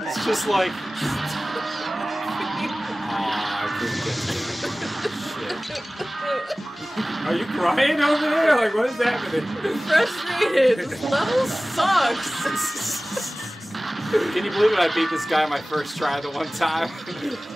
It's just like. Aw, I couldn't get to it. Shit. Are you crying over there? Like, what is happening? Frustrated. This level sucks. Can you believe it? I beat this guy my first try the one time.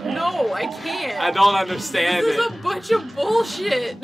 no, I can't. I don't understand This is a bunch of bullshit.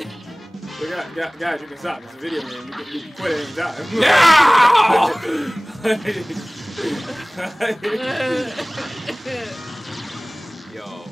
We got, got, guys, you can stop. It's a video game. You can, you can quit at any time. Yo.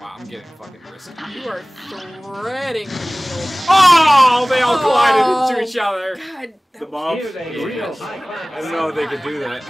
Wow, I'm getting fucking risky. you are threading the needle. Oh, they all Oh. collided into each other. God. the bomb. Here's a real high I didn't know if they could do that.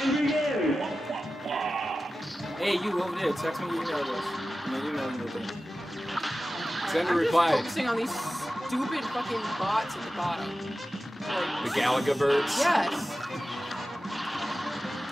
And begin. Hey, you over there, text me your email address. And then email me the thing. Send a I'm reply. just focusing on these stupid fucking bots at the bottom. Like, The Galaga birds. yes.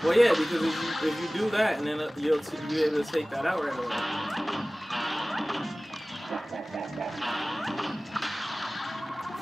Well, yeah, because if you, if you do that, and then uh, you'll t- be able to take that out right away.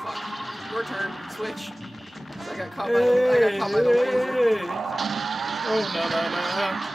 Fuck. Your turn. Switch. I got caught by the, I got caught by the laser. hey. Oh, no, no, no.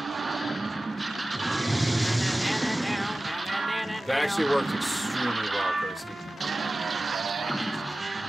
That actually worked extremely well, Kirste.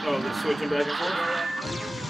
Oh, they're switching back and forth?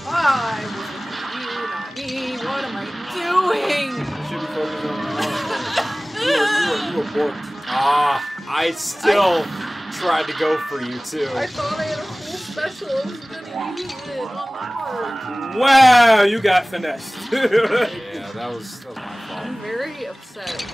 I was looking you, not me. What am I doing? You should be focused on the you, were, you, were, you were borked. Ah, I still tried to go for you too. I thought I had a full special. I was gonna use it on the. Wow, you got finessed. Yeah, that was that was my fault. I'm very upset.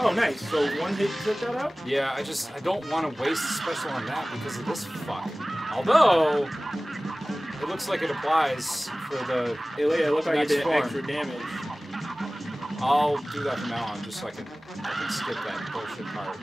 Oh, nice. So one hit took that out? Yeah, I just I don't want to waste a special on that because of this fuck. Although it looks like it applies for the. It, it looked like Next it did form. extra damage. I'll do that from now on, just so I can I can skip that bullshit part.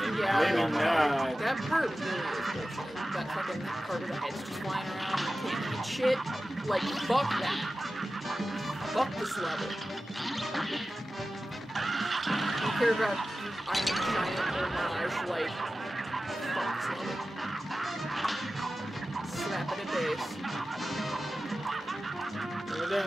Maybe Yeah. Maybe don't know. not. That part really is bullshit. That fucking part of the head's just flying around and can't eat shit. Like, fuck that. Fuck this level. I don't care about Iron Giant or Mirage, like, fuck this level. Slap it at base.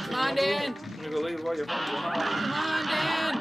Come on, Dan! Nigga, leave while you're Come on, Dan!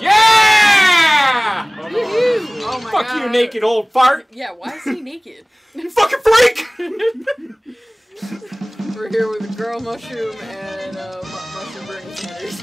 Yeah! Oh my Fuck god. you, naked old fart! Yeah, why is he naked? You fucking freak! We're here with a Girl Mushroom and uh, Mushroom Bernie Sanders.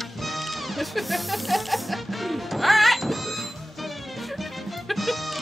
Alright!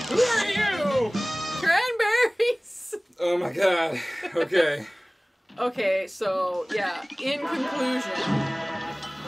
Who are you? Cranberries! Oh my god. Okay. Okay, so, yeah, in conclusion,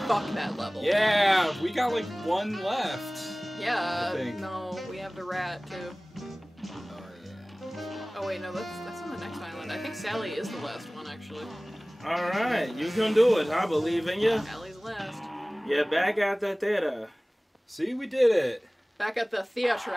fuck that level. Yeah, we got like one left. Yeah, no, we have the rat too. Oh. Wait, no, that's that's on the next island. I think Sally is the last one actually. All right, you can do it. I believe in you. Sally's last. You're back at the theater. See, we did it. Back at the theatre.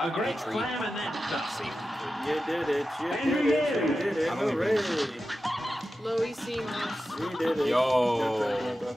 A great slam and then some. You did it. You did it. You did it. I Hooray. Loey Seamless. We did it. Yo.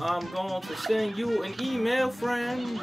I'm going to send you an email, friend.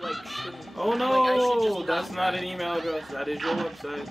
Like. Oh Like, should no, just that's not an email address. That is your website.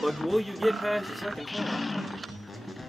But will you get past the second form?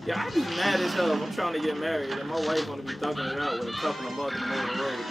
Yeah, I'd be mad as hell if I'm trying to get married and my wife want to be thugging it out with a couple and a mug in the middle of the road.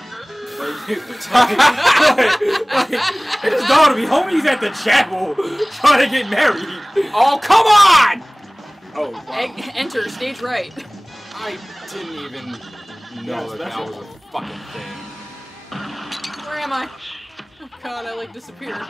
Like, like, like, it just dawned on me, homie's at the chapel trying to get married. Oh come on! Oh, wow. Egg, enter stage right. I didn't even Yeah, know that that was a fucking thing. Where am I? Oh god, I like disappeared.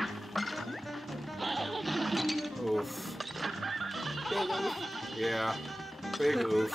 Oof. Yeah. Big oof.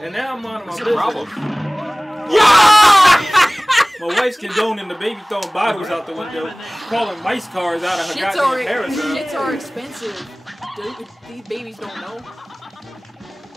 And now I'm on my the business. problem? My wife's condoning the baby throwing bottles out the window, calling mice cars out of her Shits goddamn are, parasol. shits are expensive. Dude, these babies don't know.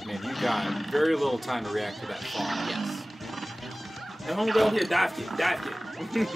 Man, you got very little time to react to that fall. Yes. And homegirl here, dive kick, dive kick.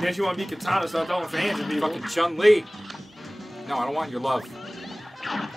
then she want to be katana, start throwing fans at people. Fucking Chun Li. No, I don't want your love.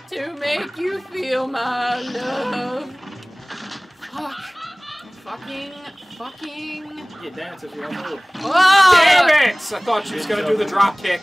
To make you feel my love. Fuck. Fucking. Fucking. Get dance if you want to. Oh! Damn it! I thought she was gonna do the drop kick.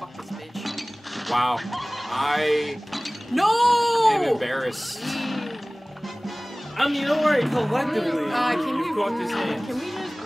Fuck this bitch. Wow. I No! I'm embarrassed. I mean, don't worry, collectively, Uh, can you caught this hand. Can we just.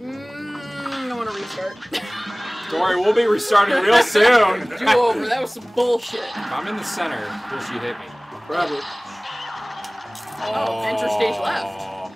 Mm, mm, I want to restart. Don't worry, we'll be restarting real soon. Do over. That was some bullshit. If I'm in the center, will she hit me? Probably. Oh, oh enter stage left. Oh,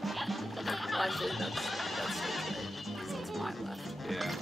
Well, actually, that's that's stage right. 'cause That's my left. Yeah.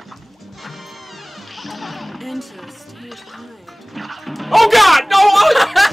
Enter stage right. Oh God! No! Oh,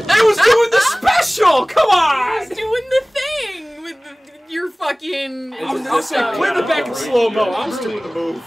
I was doing the special. Come on. I was doing the thing with the, your fucking. I'm just- not saying play the back in slow mo. I'm doing the move.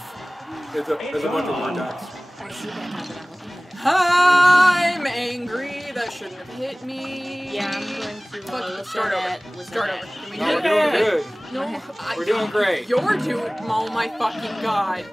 It's a, it's a bunch of word docs. I see that happen. I'm looking at it. I'm angry. That shouldn't have hit me. Yeah, I'm going to Fuck, uh, start at over. that. Listen Start to over. we No, do we're doing good. No, I, We're doing great. You're doing. Oh my fucking god.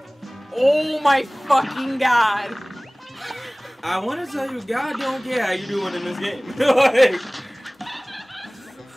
Oh my fucking god. I want to tell you, God don't care how you're doing in this game. like,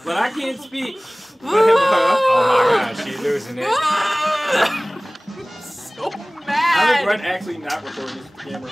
but I can't speak. Oh my God, she's losing it. Ah! I'm so I regret actually not recording this camera.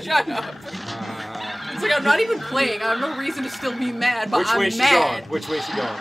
Shut up. Uh, It's like I'm not even playing. I have no reason to still be mad, but which I'm way she mad. going? Which way she going?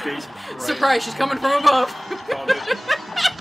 Stage right. Surprise, she's coming from above.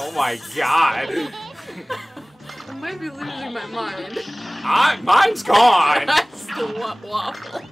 Oh my God! I might be losing my mind. I, mine's gone. That's the want waffles.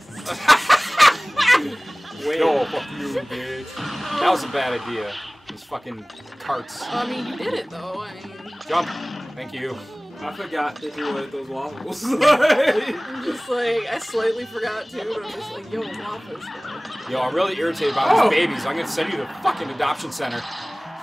Wait. No, fuck you, bitch. That was a bad idea. Those fucking carts. I mean, you did it though. I mean, Jump. Thank you. I forgot that you wanted those waffles. I'm just like, I slightly forgot too, but I'm just like, yo, waffles though. Yo, I'm really irritated about Oh. these babies. I'm gonna send you to the fucking adoption center.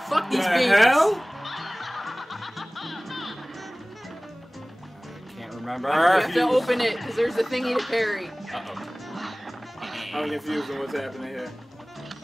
Fuck the these babies. hell? I can't remember. You have to open it, because there's a thingy to parry. Uh-oh. I'm confused on what's happening here.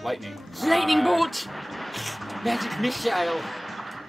Lightning. Lightning Uh, bolt! Magic missile.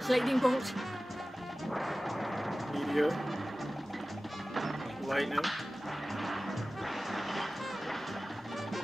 Lightning bolt! Meteor. Lightning.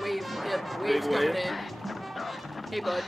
Wave. Yep, Wave's Big coming Wave. in. Hey, bud.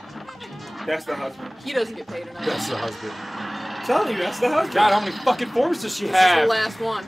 That's the husband. He doesn't get paid enough. That's the husband. I'm telling you, that's the husband. God, how many fucking forms does she This is the have? last one.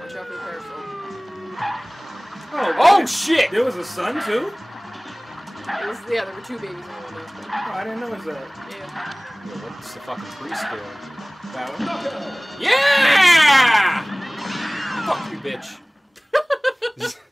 Watch out for the parasol. Oh, Oh shit! there was a son too. It was, yeah, there were two babies in the window. Oh, I didn't know it was that. Yeah. Yo, What's the fucking priest doing? That one. Yeah! Fuck you, bitch.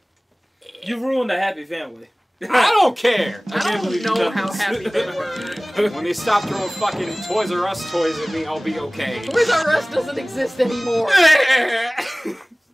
You ruined a happy family. I don't care. I, can't don't believe you know how happy they were. When they stop throwing fucking Toys R Us toys at me, I'll be okay. Toys R Us doesn't exist anymore.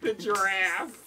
the giraffe.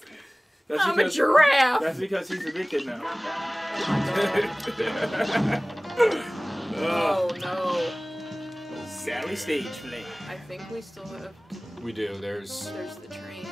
That's I'm a because, giraffe. That's because he's a big kid now. Oh no. Sally stage play. I think we still have. We do. There's There's the train.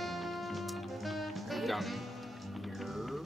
Right? down here. Or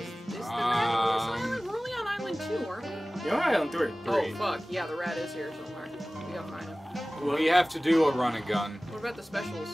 is, is the Um, rat? We're only on island two, aren't we? You're alright on three. Oh Three. fuck! Yeah, the rat is here somewhere. We gotta find him. We have to do a run and gun. What about the specials?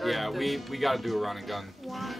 Or Yeah, we we gotta do a run and gun. Why?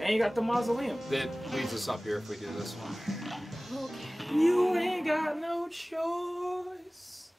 And you got the mausoleum. That leads us up here if we do this one. Okay. You ain't got no choice.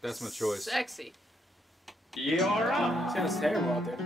That's my choice. Sexy. You're up. Sounds terrible out there.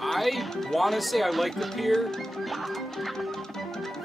I want to say I like the pier,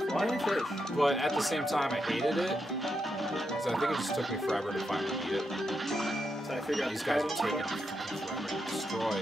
Flying fish. but at the same time I hated it. Because I think it just took me forever to finally beat it. So I figured out These the guys are title. taking forever to destroy.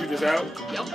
You just out? Yep.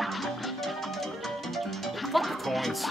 Fuck the coins.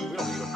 We don't need them.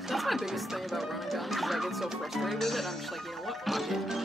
That's my biggest thing about running guns. Is I get so frustrated with it. I'm just like, you know what? Fuck it.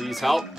Thirsty, please help.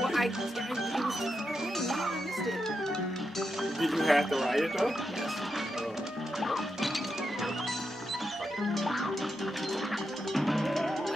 What? I, I, it was too far away. Man, I missed it. Did you have to ride it though? Yes.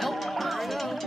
Well, there I go.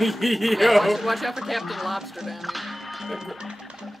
Yo, Watch, watch out for Captain Lobster down there.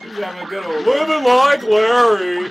he's having a good old. Living like Larry.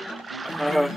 Uh,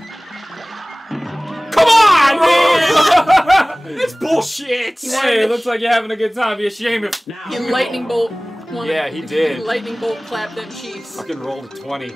Come on, man! it's bullshit. hey, it looks like you're having a good time. Be ashamed if. Now. He lightning bolt. One, Yeah, he did. Lightning bolt clapped them cheeks. Fucking rolled a 20. See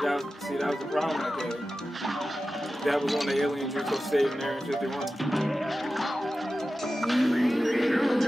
that? See that was the problem right there. That was when the aliens were supposed to stay in there in 51.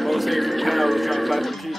Most here from Cal was trying to clap them cheeks.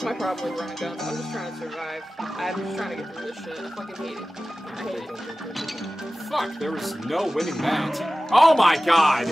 That's my problem with running guns. I'm just trying to survive. I'm just trying to get through this shit. I fucking hate it. I hate it. Fuck, there was no winning that. Oh my god!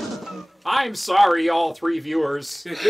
I'm sorry, all three viewers.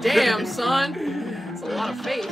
Damn, son. It's a lot of faith.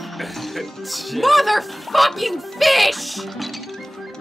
Motherfucking fish!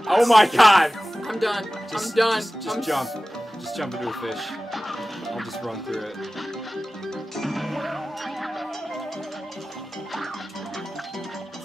Oh my god! I'm done. Just, I'm done. Just, just I'm jump. Just jump into a fish. I'll just run through it.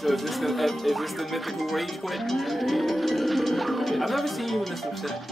So is this the uh, is this the mythical rage quit? I've never seen you in this upset.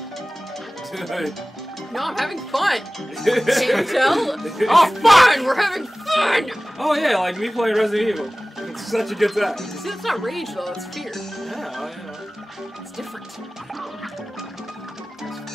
No, I'm having fun. Can't you tell? Oh Fun! We're having fun! oh yeah, like me playing Resident Evil. It's such a good time. See, that's not rage though, It's fear. Yeah, you know. It's different.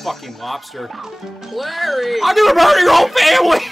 Fucking lobster. Larry! I'm gonna murder your whole family!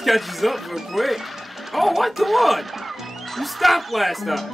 He catches up real quick. Oh, what? Come on! You stopped last time.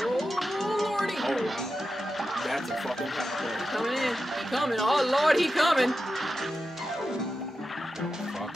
Oh, lordy! Oh wow, that's a fucking power Coming in. He coming. Oh, lord, he coming.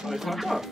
Oh, he fucked up.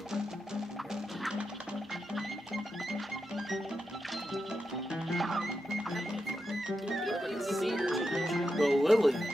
The lily.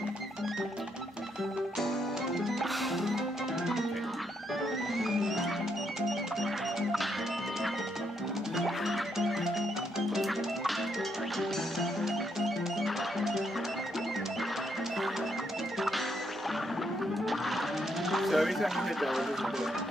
So every time you hit that,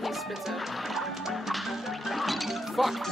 it? He spits out. Fuck.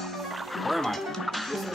Where am I? This is.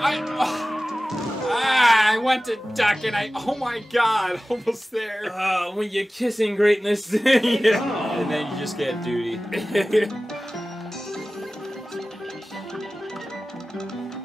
I. Oh. Ah, I went to duck and I. Oh my god, almost there. Uh, when you're kissing greatness, yeah. And then you just get duty.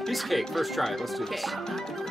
Piece of cake, first try. Let's do this. I'm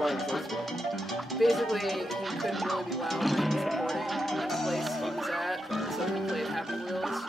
What's the world's finest? Basically, he couldn't really be loud when he was recording at the place he was at, so he played Happy Wheels.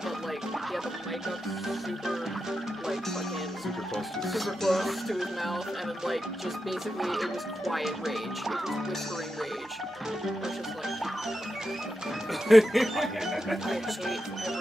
But like, he had the mic up super, like fucking Super close to super close to his mouth, and it, like just basically it was quiet rage. It was whispering rage. It was just like I hate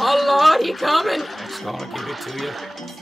Oh Lord, he coming! Next gonna give it to you.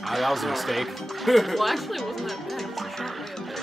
Ah, that was a mistake. Well, actually, it wasn't that bad. bad. 'cause he shot way up there.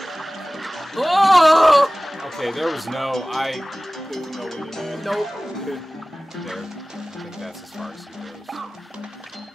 Oh! Okay, there was no. I. There's no way to know. Nope. There. I think that's as far as he goes.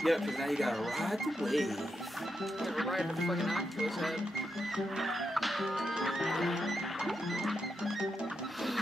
yeah, because now you gotta ride the wave. Never ride the fucking octopus head.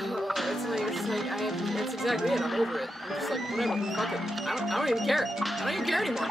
Oh, it's like, it's like, I am, that's exactly it, I'm over it. I'm just like, whatever, fuck it. I don't, I don't even care. I don't even care anymore.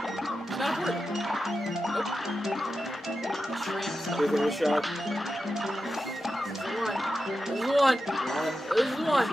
It's not important. Nope. Shrimp stuff. Give it a shot. This is one. This is one. One, This is one.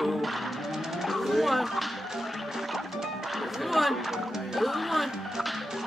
This is one. This is one. This is one.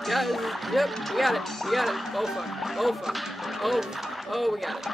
Yeah, this is, yep, we got it. We got it. Oh fuck. Oh fuck. Oh, oh, we got it.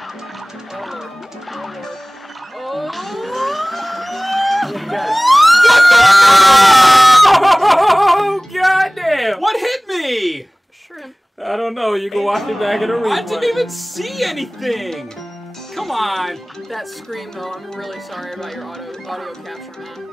Oh lord. Oh lord. Oh. Oh, goddamn! What hit me? Shrimp. I don't know. You can watch it back in the replay. I didn't even see anything. Come on. That scream though, I'm really sorry about your audio audio capture, man.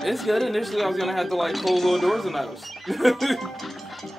It's good. Initially, I was gonna have to like close all doors and those. Oh. Is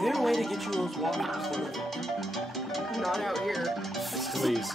there a way to get you those waffles? Not out here. Please.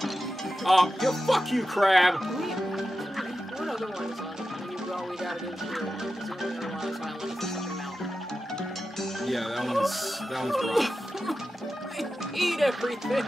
Um, yo, fuck you, crab. We, what other one is on? When you well, we got it in here. Is there any other one that's on like the mountain? Yeah, that one's that one's rough. I eat everything.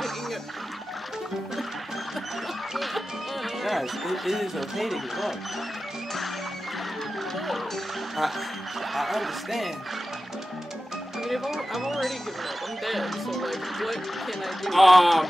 Guys, it, it is okay to give up. I, I understand. I mean, I've, I've already given up. I'm dead. So like, what can I do? Um,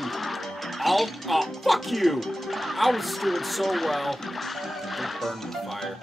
I'll. Oh, fuck you. I was doing so well. Don't burn the fire.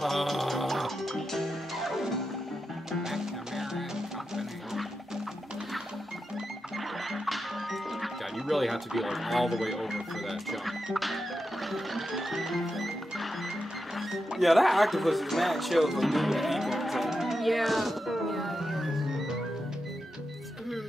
Uh, God, you really have to be like all the way over for that jump. Yeah, that octopus is mad chill for doing people. yeah, yeah, yeah. Hmm.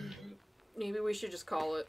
Maybe we should just call it.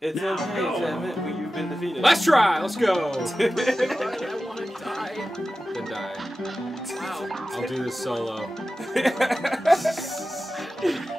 It's okay to admit when you've been defeated. Let's try. Let's go. God, I want to die. then die. Wow. I'll do this solo.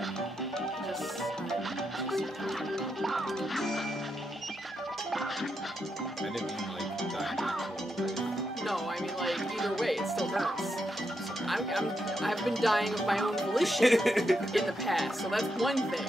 been dying of my own volition in the past, so that's one thing.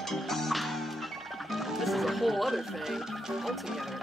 This is a whole other thing altogether.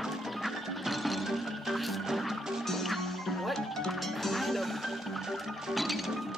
What kind of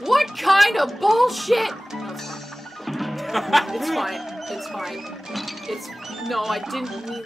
what kind of bullshit? No, it's fine. It's fine. It's fine. It's no, I didn't mean.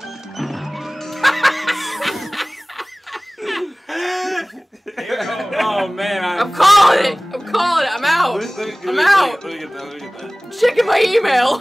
Oh man, I'm I'm calling it. I'm calling it. I'm out. Let me- let me- I'm let me out. Let me get that. Let me get that. I'm checking my email.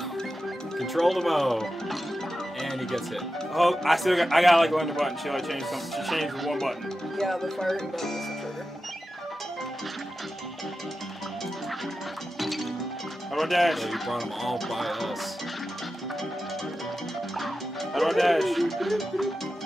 control the mo, and he gets hit. Oh, I still got. I got like one button. She like changed some. She changed the one button. Yeah, the firing button is the trigger. How do I dash? So you brought them all by us. How do I dash?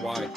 Why?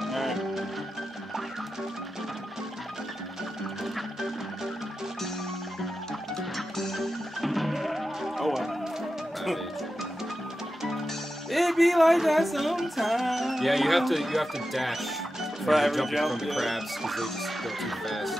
Alright, Alright. Oh well. It be like that sometimes. Yeah, you have to you have to dash For every jump, from the yeah. crabs because they just go too fast.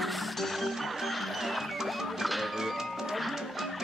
Get over it.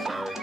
Sorry.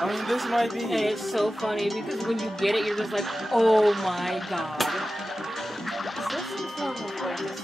I mean, this might be. And it's so funny because when you get it, you're just like, oh my god. Is this some form of like this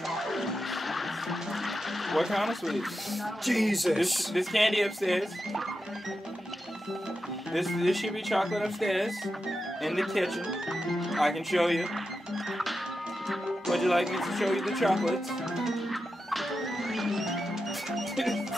chocolate? What kind of sweets? Jesus. This this candy upstairs. This this should be chocolate upstairs in the kitchen. I can show you. Would you like me to show you the chocolates?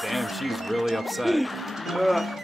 Damn, she's really upset. Ugh.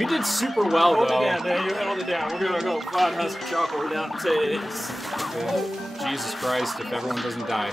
We did super well hold it though. down, Dan. You hold it down. We're gonna go find us chocolate down Ted's. Yeah. Jesus Christ, if everyone doesn't die.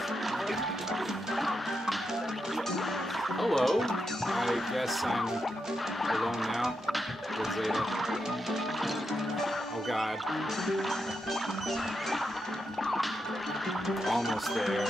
Hello. I guess I'm alone now with Zeta. Oh god. Almost there.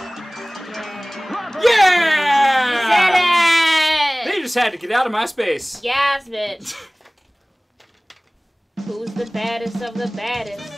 Yeah! Did They just had to get out of my space. Yes, bitch. The baddest of the baddest?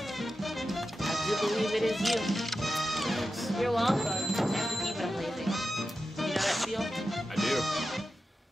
I do believe it is you. Thanks. You're welcome. To keep it amazing. You know that feel? I do.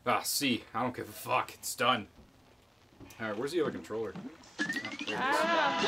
Ah, see, I don't give a fuck. It's done. Alright, where's the other controller? Ah.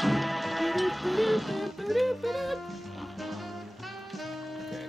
Okay.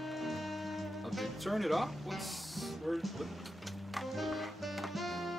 Okay, turn it off. What's where? What?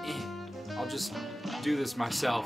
Eh, I'll just do this myself.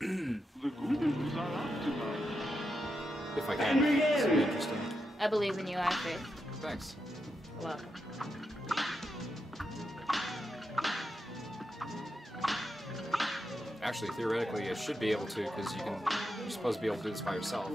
If I can. This will be interesting. I believe in you, I have. Thanks. You're welcome. Actually, theoretically, I should be able to because you can. You're supposed to be able to do this by yourself.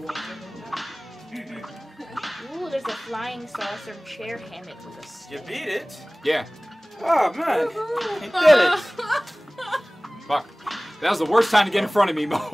Ooh, there's a flying saucer chair hammock with a stick. You beat it. Yeah. Oh man, he did it. Fuck. That was the worst time to get in front of me, Mo.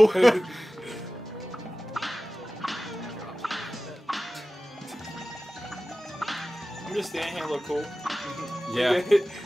I'm just standing here, look cool. yeah.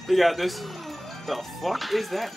you got this. The fuck is that?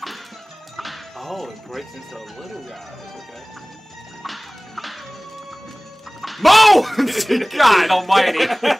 Oh, it breaks into a little guys. Okay. Mo! God almighty. For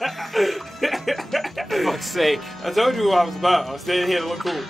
fuck's sake. I told you what I was about. I was standing here to look cool.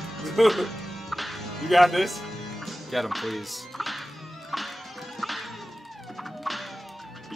you got this? Get him, please.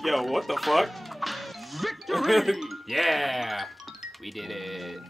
Yo, what the fuck? Victory! yeah. We did it.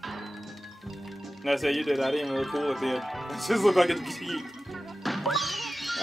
That's I said you did. I didn't even look cool at the end. It just looked like a G.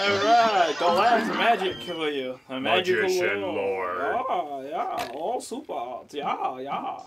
Alright, the last magic for you. A magical Magician world. lore. Yeah, yeah, all super. Yeah, yeah.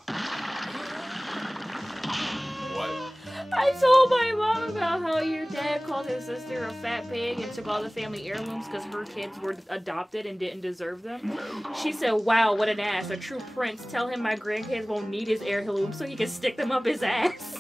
I told my mom about how your dad called his sister a fat pig and took all the family heirlooms because her kids were adopted and didn't deserve them. She said, Wow, what an ass. A true prince. Tell him my grandkids won't need his heirlooms so he can stick them up his ass.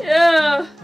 yeah.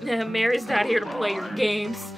Yeah, Mary's not here to play your games.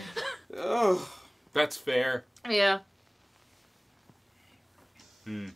oh, That's fair. Yeah. Hmm.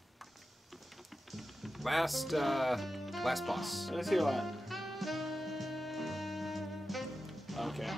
Last, uh, last boss. Let's see what. Okay.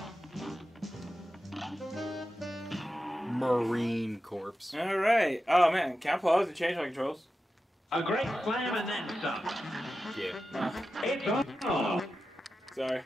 Murine Corps. All right. Oh man, can I pause and change my controls? A great slam and then some. Yeah. It's on. Sorry.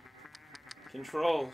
Controls.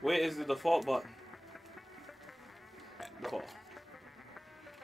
Where is the default button? Default.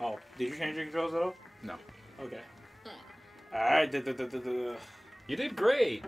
Oh, did you change your controls at all? No. Okay. Alright. duh, duh, duh, duh, duh. You did great.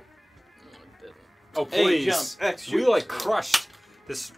Oh, A please. jump, X we shoot. like crushed this,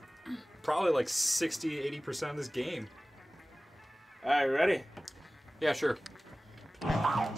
probably like 60, 80% of this game. Alright, ready? Yeah, sure. I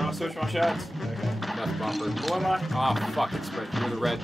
don't switch my shots. Okay. Left bumper. Who am I? Oh, fuck, it's red. You're the red.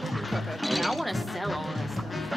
And I want to sell all this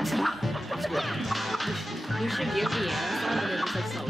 stuff. That's good. You should give me Amazon and then just like sell.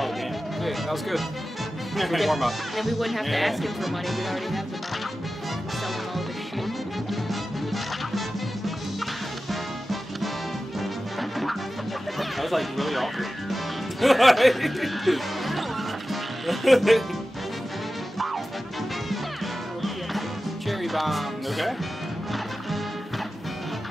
Oh damn. Hey, that was good. Good warm up. Then we wouldn't have to ask him for money. We'd already have the money. Selling all the shit. That was like really awkward. Cherry bombs. okay.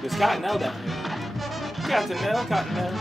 There's Cottonelle down here. Cottonelle, Cottonelle.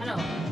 I know.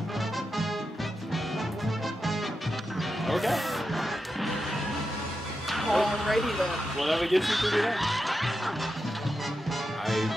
Okay. Alrighty then. Whatever gets you through the day. I'm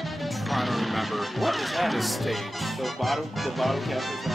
trying to remember What is that? this stage. The bottle, the bottle cap is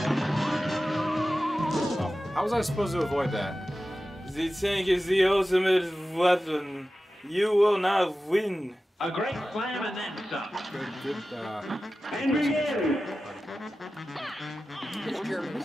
Oh, how was I supposed to avoid that? The tank is the ultimate weapon. You will not win. A great slam and then some. Good, good, uh, And begin. It's German.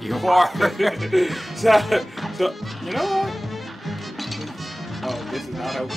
You are. so, so, you know what? Oh, this is not me.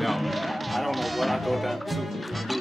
no. I don't know what I thought that super was gonna be.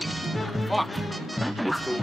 Fuck. It's cool.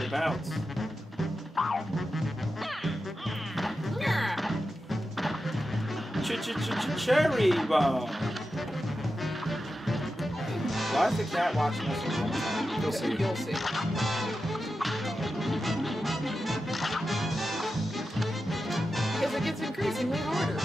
The bounce. Ch ch ch ch cherry bomb. Why is the cat watching us all the time? You'll see. You'll see. Because it gets increasingly harder.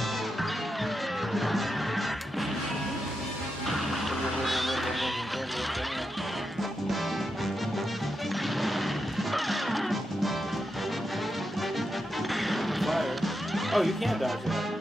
Fire. Oh, you can dodge that.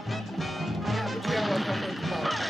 Yeah, but you gotta watch out the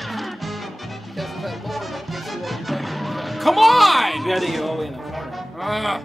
Come on! You gotta get all the way in the corner. Ah,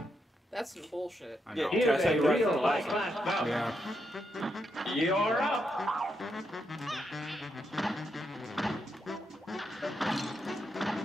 That's some bullshit. I Yeah, know. Can I Here's a you what? real high-class. Yeah. You're up.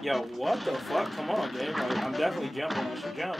Yo, what the fuck? Come on, game. Like, I'm definitely jumping. I should jump.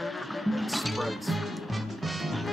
Spreads.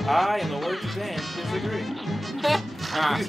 I, in the words of Dan, disagree. Ah,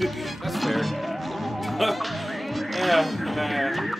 that's fair. yeah, man.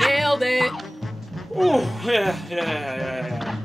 Nailed it! Ooh, yeah, yeah, yeah, yeah, yeah.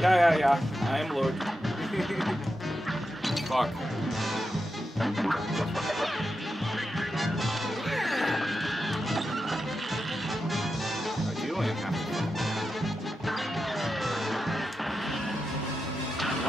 Yeah, yeah, yeah. I am Lord. Fuck.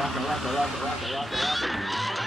Rock it, rock it, rock it, rock it, rock it, rock it.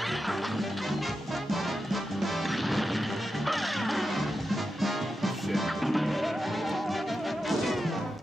Shit.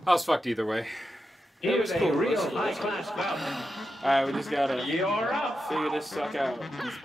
I was fucked either way. Here's a cool. real Listen, high-class bout. Alright, we just gotta You're up. figure this suck out.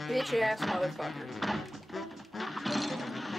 Bitch ass motherfucker.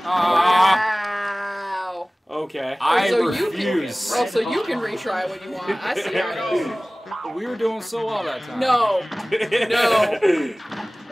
Ah, Wow. Okay. I so you refuse. Can, oh, so you can retry when you want. I see how it is. We were doing so well that time. No, No.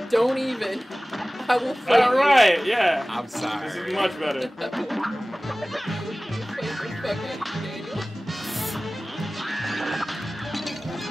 Don't even. I will fight you. Alright, yeah. I'm sorry. This is much better. I will fight the fuck out of you,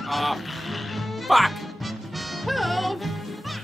Ah, fuck. Oh,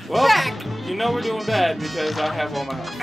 Well, back. you know we're doing bad because I have all my health.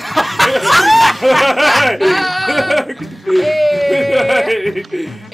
Hey.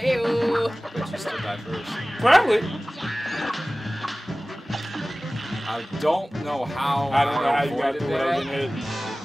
Ew. Bet you still die first. Probably. I don't know how I don't know how you got avoided through what I was that. hit.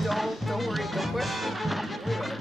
Don't don't worry. Don't question. Don't worry about it.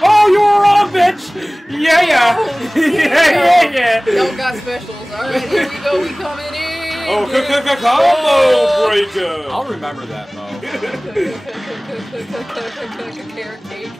Oh, you were wrong, bitch! Yeah, yeah! yeah, yeah, Y'all yeah! got specials. All right, here we go. We coming in. Oh, c- c- c- combo breaker! I'll remember that, Mo. Carrot cake.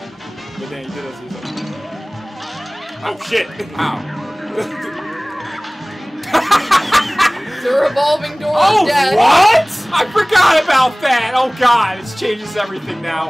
But then you did us do something. Oh, shit! Ow. It's a revolving door Oh, of death. what? I forgot about that. Oh, God. It changes everything now.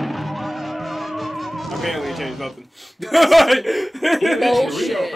Apparently it changed nothing. Oh, shit.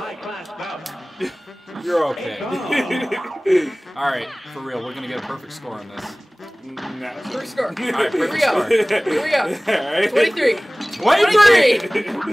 You're okay. Oh. All right, for real. We're going to get a perfect score on this. Nah, First score. All right, Here we perfect go. score. Here we go. Alright. 23. 23!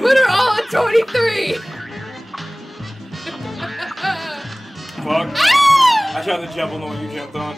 Put her all at 23. Fuck. ah! I tried to jump on the one you jumped on.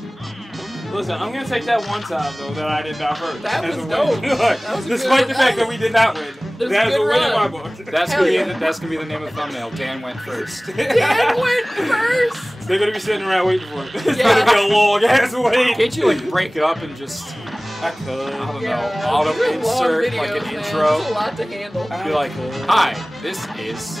Listen, I'm gonna take that one time though that I did not hurt. That was dope. win. Look, That was a despite good- the fact that we did not win, was a that is a win in my book. That's Hell gonna yeah. be the, that's gonna be the name of the thumbnail. Dan went first. Dan went first. They're gonna be sitting around waiting for it. It's Yeah. gonna be a long ass wait. Can't you like break it up and just I could. I don't Yeah, know auto these are long insert like an man. intro? There's a lot to handle. Be like, hi, this is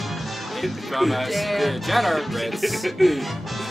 from us.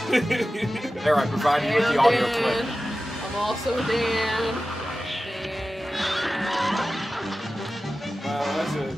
There, I provided you with the audio Dan. clip. I'm also Dan. Dan. Wow, that's a.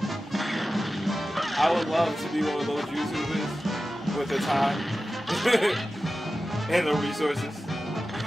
I would love to be one of those YouTubers with the time and the resources.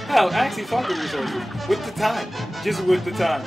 Hell, actually, fuck the resources. With the time. Just with the time.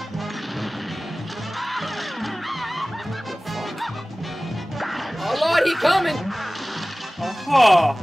Fuck? Oh he coming. Aha!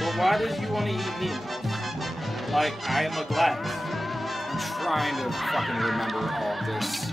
Well, why does you want to eat meat? Like, I am a glass. I'm trying to fucking remember all this.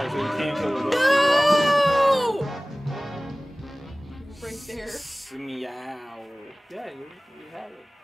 Oh, so you can't kill it. No! Right there. Meow. Yeah, you, you have it.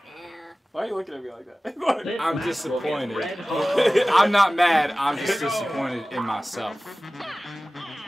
Why are you looking at me like that? I'm match will get disappointed. I'm not mad, I'm just disappointed in myself.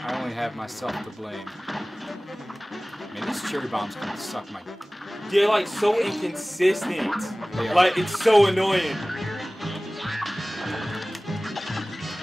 I only have myself to blame. Man, these cherry bombs can suck my. They're like so inconsistent. They are. Like it's so annoying.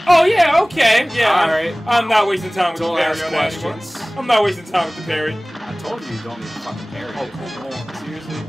Oh yeah, oh, okay, yeah. I'm- Alright. I'm, not wasting time with Don't the parry ask on that anymore. questions. I'm not wasting time with the parry. I told you you don't need to fucking parry. Oh come on, seriously?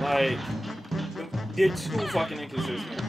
Like they're too fucking inconsistent.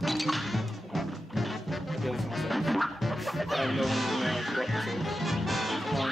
I did this myself. I have no one to know what to say. Come on.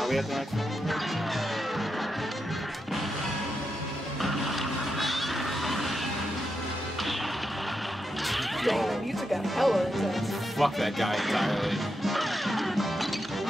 Are we at the next one? Dang, the music got hella intense. Fuck that guy entirely.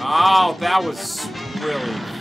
Oh, that was really!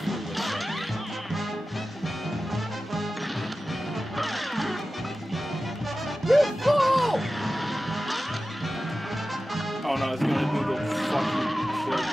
Oh no, it's gonna do the fucking shit.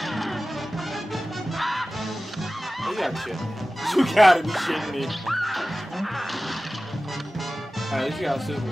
You be me. You gotta be shitting me. Alright, you got super.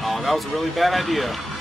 Oh, that was a really bad idea.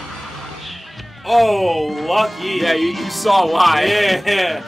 Oh, lucky. Yeah, you, you saw why. Yeah.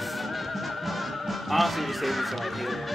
Honestly, we saved this right here.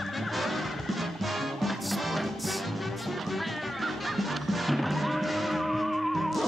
Sprints.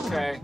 Okay.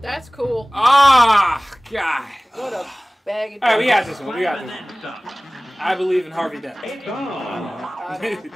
That's cool. Ah, God. What a bag of Alright, we got this one. We got this one. I believe in Harvey Dent. it's on.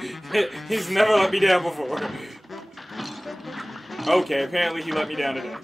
He's never let me down before. Okay, apparently he let me down today.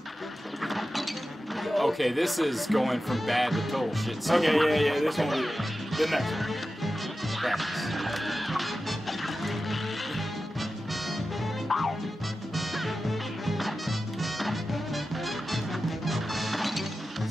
Okay, this is going from bad to total shit. So Okay, yeah, yeah, this one will be the next one. practice.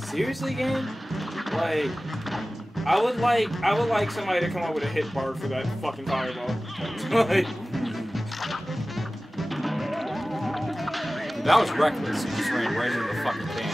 Seriously, game? Like, I would like, I would like somebody to come up with a hit bar for that fucking fireball. like, That was reckless. He just ran right into the fucking can.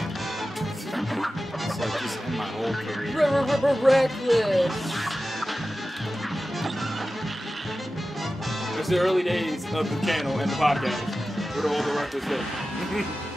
It's like just in my whole career. Reckless. it's the early days of the channel and the podcast. With all the reckless hits.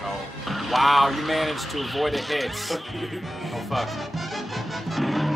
Oh, wow! You managed to avoid a hit. Oh fuck!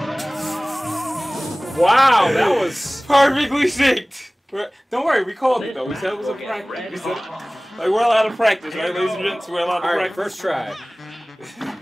Wow, that was. Perfectly synced. We're- Don't worry, we called it though. We said it was a Will get practice. We said, like we're allowed to practice, right, ladies and gents? We're allowed to All right, practice. first try.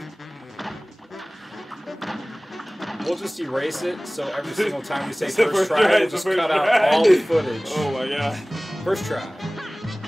We'll just erase it, so every single time we say first first try, try, we'll just first cut out try. all the footage. Oh my god. First try.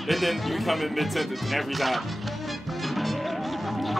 And then you come in mid sentence and every time.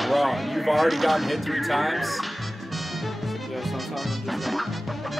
Wrong. You've already gotten hit three times.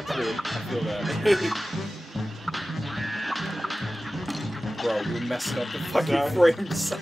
True. I feel that. bro, you're messing up the fucking frames.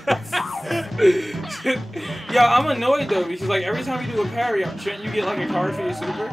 yeah, I'm annoyed though because like every time you do a parry, shouldn't you get like a card for your super?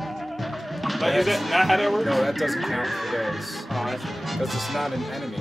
Like, is that not how that works? no, that doesn't count for those. Oh, that's, Because it's not an enemy.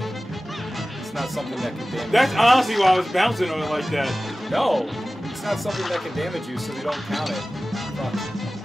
It's not something that can damage that's you. honestly why I was bouncing on it like that. No, it's not something that can damage you, so they don't count it. Fuck.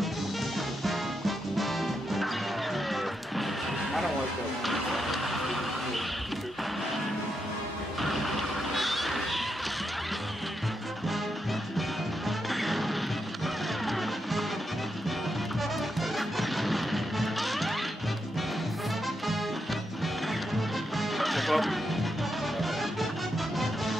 I don't like that.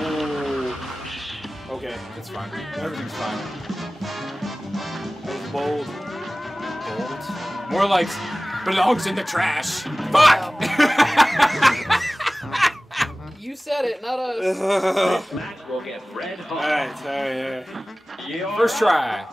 Yeah, I know. Oh. Okay. It's fine. Everything's fine. That bold. Bold. More like belongs in the trash. Fuck! You said it, not us. This match will get red hot. Alright, sorry, yeah. You're First try.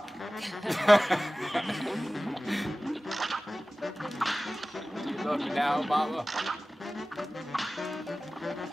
you love me now, mama.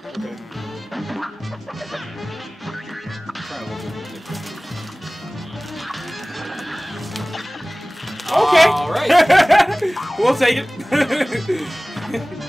Okay. Okay. All right. we'll take it.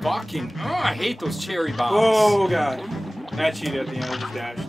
Fucking. Oh, I hate those cherry bombs. oh god. That cheated at the end, I just dashed.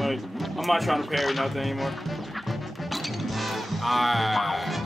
Like, I'm not trying to parry nothing anymore. Ah.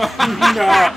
nah.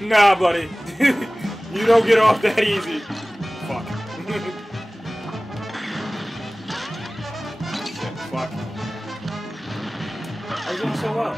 nah, buddy. you don't get off that easy. Fuck. Shit, fuck. I was doing so well.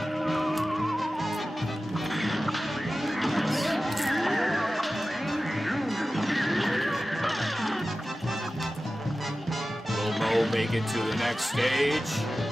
Will Mo make it to the next stage?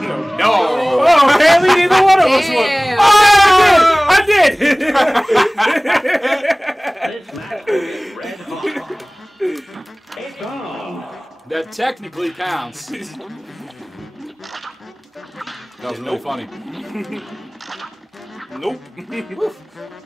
No. No. Oh, apparently neither one of us would. Damn. Oh, I did! I did! This match will get red hot. It's on. That technically counts. That was really Nope. funny. nope.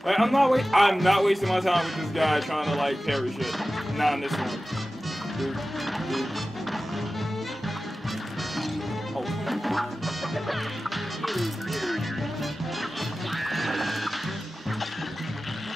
Like, I'm not wait. I'm not wasting my time with this guy trying to like parry shit. Not in this one.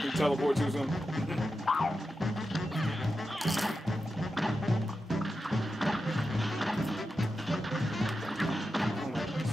You teleport too soon.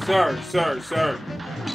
Sir, sir, sir.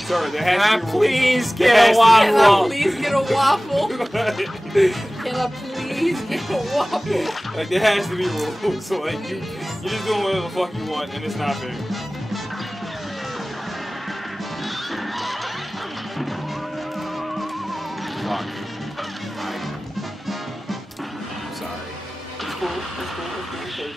Sir, there has Can to I be ah, please get has a to be Can I waffle? please get a waffle? Can I please get a waffle? like there has to be rules. So like you, you're just doing whatever the fuck you want, and it's not fair.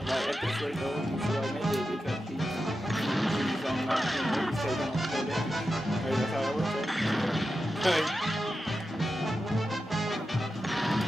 You should like make it because he's he's not you know he's taking on more damage. Right? That's how it works. Like,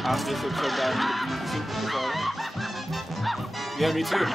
I'm just upset that I super. Yeah, me too.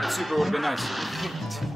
That super would have been nice.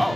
Oh,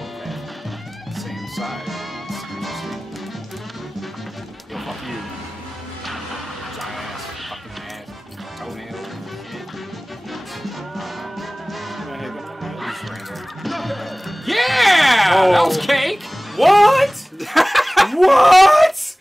That was Oh. cake! What? what?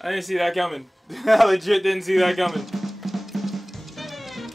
I didn't see that coming. I legit didn't see that coming.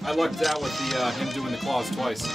I lucked out with the uh, him doing the claws twice.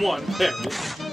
One parry.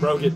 Broke it.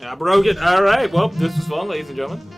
I broke it. All right. Well, this was fun, ladies and gentlemen.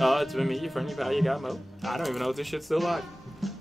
Uh, it's been me, your friendly pal, you got Mo. I don't even know if this shit's still live.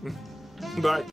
Bye.